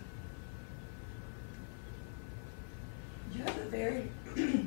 You have a very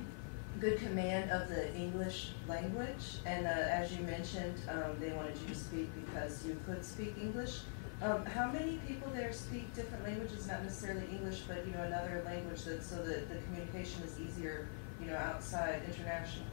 good command of the English language, and uh, as you mentioned, um, they wanted you to speak because you could speak English. Um, how many people there speak different languages, not necessarily English, but you know another language that so that the communication is easier, you know, outside international.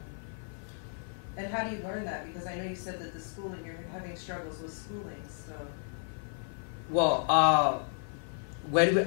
And how do you learn that? Because I know you said that the schooling you're having struggles with schooling, so. Well, uh, when we,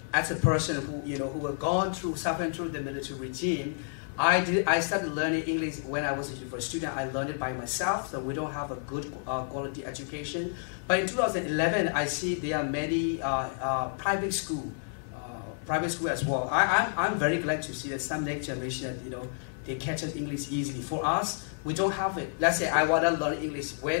as a person who you know who have gone through suffering through the military regime, I did I started learning English when I was a university student. I learned it by myself, so we don't have a good uh, quality education. But in 2011, I see there are many uh, uh, private school, uh, private school as well. I, I'm, I'm very glad to see that some next generation, you know, they catch up English easily. For us, we don't have it. Let's say I want to learn English, where,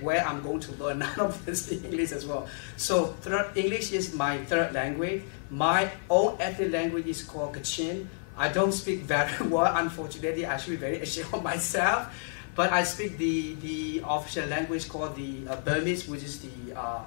where I'm going to learn none of this English as well. So third, English is my third language. My own ethnic language is called Kachin. I don't speak very well, unfortunately. I should be very ashamed of myself. But I speak the, the official language called the uh, Burmese, which is the uh,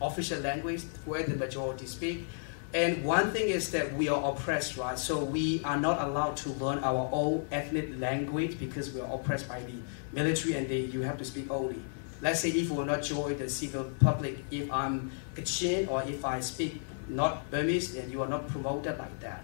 official language where the majority speak. And one thing is that we are oppressed, right? So we are not allowed to learn our own ethnic language because we are oppressed by the military and they, you have to speak only. Let's say if we will not join the civil public, if I'm Kachin or if I speak not Burmese, then you are not promoted like that.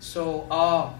So uh,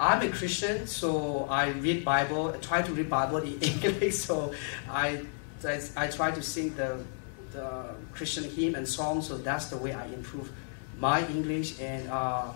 I'm a Christian, so I read Bible. I try to read Bible in English. So I, I, I try to sing the the Christian hymn and songs. So that's the way I improve my English. And uh,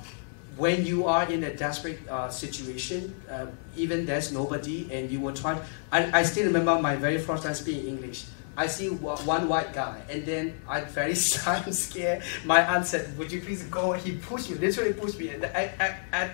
when you are in a desperate uh, situation, uh, even there's nobody, and you will try. I, I still remember my very first time speaking English. I see one white guy, and then I'm very and scared. My aunt said, "Would you please go?" He pushed me, literally pushed me. And I, I, at,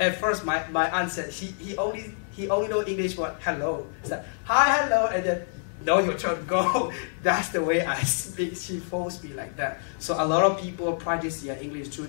at first, my, my aunt said he, he only he only know English word hello. He said hi hello, and then no, your turn, go. That's the way I speak. She forced me like that. So a lot of people practice their English to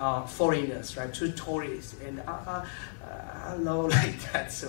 uh, foreigners, right? To tourists, and uh, uh, uh, hello like that. So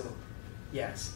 yes.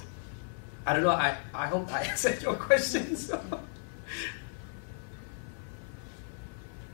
I don't know. I, I hope I answered your questions.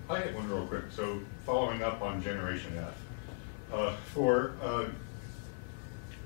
I have one real quick. So following up on Generation F, uh, for uh,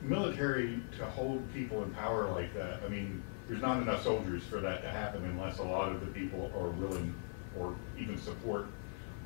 military to hold people in power like that, I mean, there's not enough soldiers for that to happen unless a lot of the people are willing or even support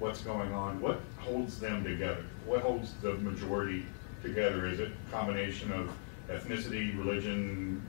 what's going on. What holds them together? What holds the majority together? Is it a combination of ethnicity, religion,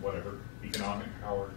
whatever, economic power?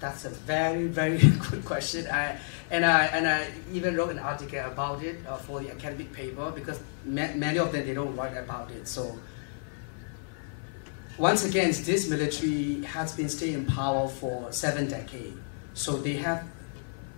That's a very, very good question. I, and, I, and I even wrote an article about it uh, for the academic paper because ma- many of them, they don't write about it. So once again, this military has been staying in power for seven decades. So they have,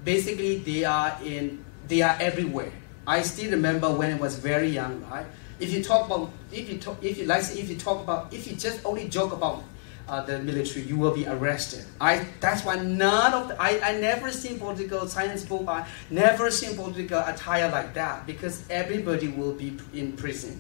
basically they are in, they are everywhere. I still remember when I was very young, right? If you talk about, if you talk, if you like, if you talk about, if you just only joke about uh, the military, you will be arrested. I that's why none of the, I, I never seen political science book. I never seen political attire like that because everybody will be in prison.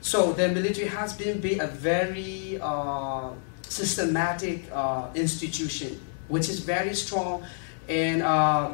So the military has been be a very uh, systematic uh, institution, which is very strong, and uh,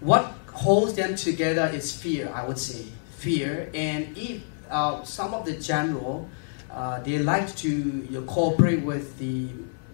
what holds them together is fear. I would say fear, and if uh, some of the general uh, they like to you know, cooperate with the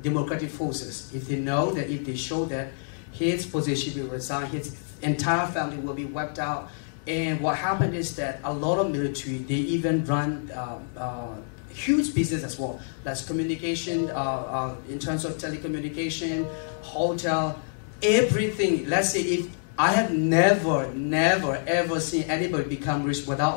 democratic forces if they know that if they show that his position will resign, his entire family will be wiped out. And what happened is that a lot of military they even run uh, uh, huge business as well. That's communication uh, uh, in terms of telecommunication, hotel, everything. Let's say if I have never, never, ever seen anybody become rich without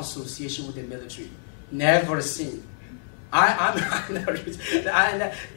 association with the military. Never seen. I, I'm not rich.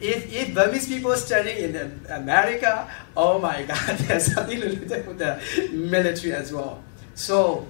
If, if Burmese people studying in America, oh my God, there's something related with the military as well. So,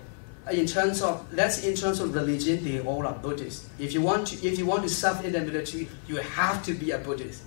in terms of that's in terms of religion, they all are Buddhists. If you want to, if you want to serve in the military, you have to be a Buddhist.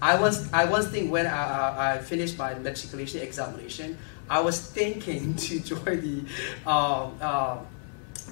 I once, I once think when I, I, finished my matriculation examination, I was thinking to join the uh, uh,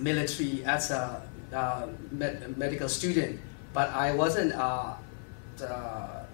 military as a uh, med- medical student, but I wasn't uh,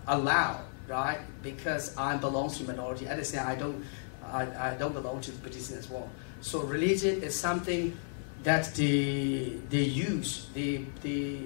allowed, right? Because I belong to minority. At the same, I don't, I, I don't belong to the Buddhism as well. So religion is something that they they use. They they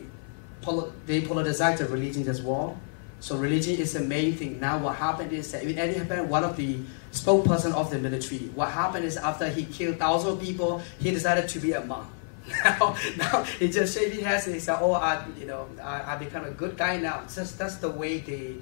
they politicize the religion as well. So religion is the main thing. Now what happened is that in Eddie Hepburn, one of the spokesperson of the military. What happened is after he killed thousands of people, he decided to be a monk. Now, now he just shaved his head and he said, "Oh, I, you know, I, I become a good guy now." That's that's the way they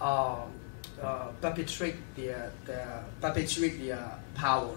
um, uh, perpetrate their, their perpetuate their power,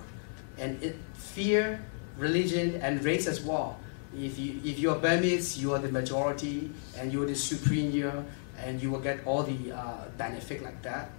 and it fear, religion, and race as well. If you if you are Burmese, you are the majority, and you are the superior, and you will get all the uh, benefit like that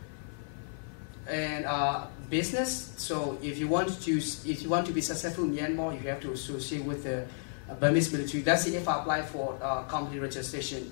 and uh, business. So if you want to if you want to be successful in Myanmar, you have to associate with the uh, Burmese military. That's if I apply for uh, company registration.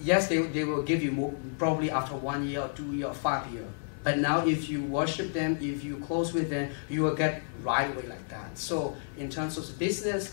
Yes, they, they will give you more, probably after one year, two year, five year. But now, if you worship them, if you close with them, you will get right away like that. So in terms of business,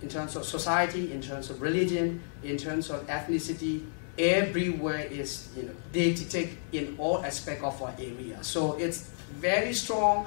in terms of society, in terms of religion, in terms of ethnicity, everywhere is you know they take in all aspect of our area. So it's very strong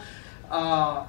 uh,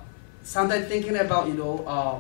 sometimes thinking about you know uh,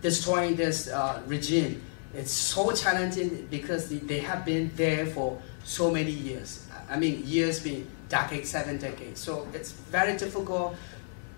destroying this uh, regime. It's so challenging because they, have been there for so many years. I mean years being decades seven decades so it's very difficult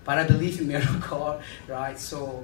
but i believe in miracle right so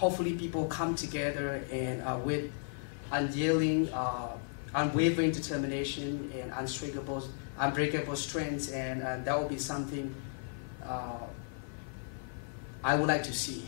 hopefully people come together and uh, with unyielding uh, unwavering determination and unshakable, unbreakable strength, and uh, that will be something uh, I would like to see.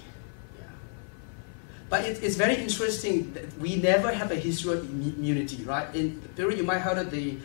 But it, it's very interesting. That we never have a history of immunity, right? In period, you might heard of the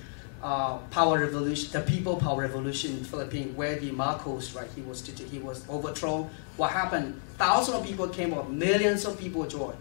uh, power revolution, the people power revolution in Philippines, where the Marcos, right? He was he was overthrown. What happened? Thousands of people came up, millions of people joined,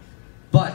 but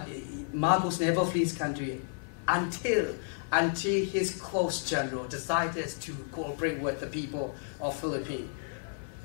Marcos never flee his country until until his close general decided to cooperate with the people of Philippines.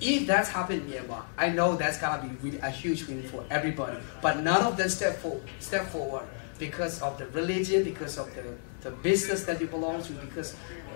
If that's happened in Myanmar, I know that's gonna be really a huge win for everybody. But none of them step for, step forward because of the religion, because of the, the business that you belong to, because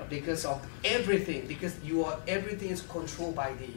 because of everything, because you are everything is controlled by the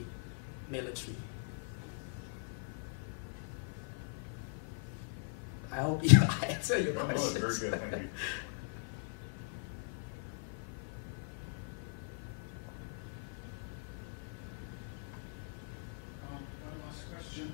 military. I hope you I answer your question. very good, thank you. Um, One last question.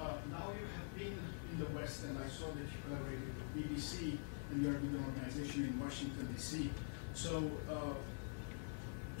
Uh, Now you have been in the West, and I saw that you collaborated with BBC, and you are with an organization in Washington DC. So, uh,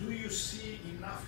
do you see enough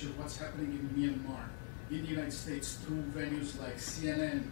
coverage of what's happening in Myanmar, in the United States, through venues like CNN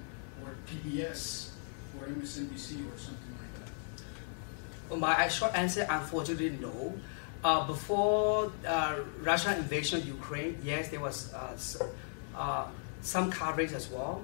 or PBS or MSNBC or something like that? Well, my short answer, unfortunately, no. Uh, before uh, Russia invasion of Ukraine, yes, there was uh, uh, some coverage as well.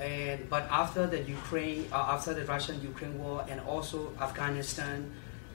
And but after the Ukraine, uh, after the Russian-Ukraine war, and also Afghanistan,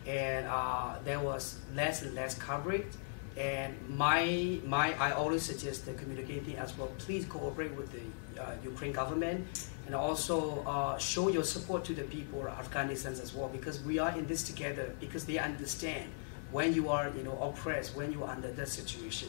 and uh, there was less and less coverage. And my my, I always suggest the communicating as well. Please cooperate with the uh, Ukraine government and also uh, show your support to the people of Afghanistan as well because we are in this together because they understand when you are you know oppressed when you are under that situation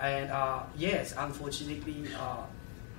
and uh, yes unfortunately uh,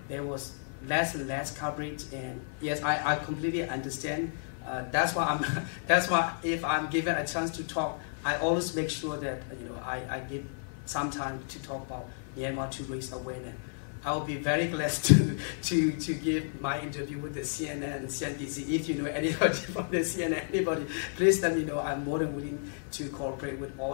there was less and less coverage and yes I, I completely understand uh, that's why I'm that's why if I'm given a chance to talk I always make sure that you know I, I give some time to talk about Myanmar to raise awareness I will be very glad to, to, to give my interview with the CNN and CNBC. If you know anybody from the CNN, anybody, please let me know. I'm more than willing to cooperate with all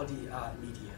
the uh, media.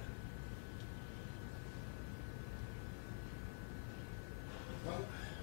Well,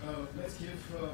uh, let's give uh,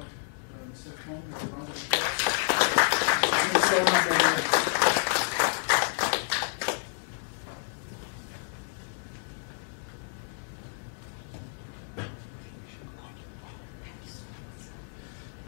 Mr. Hkawng a round of applause. Thank you so much. everyone.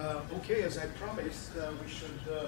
Uh, okay, as I promised, uh, we should, uh,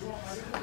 draw, I don't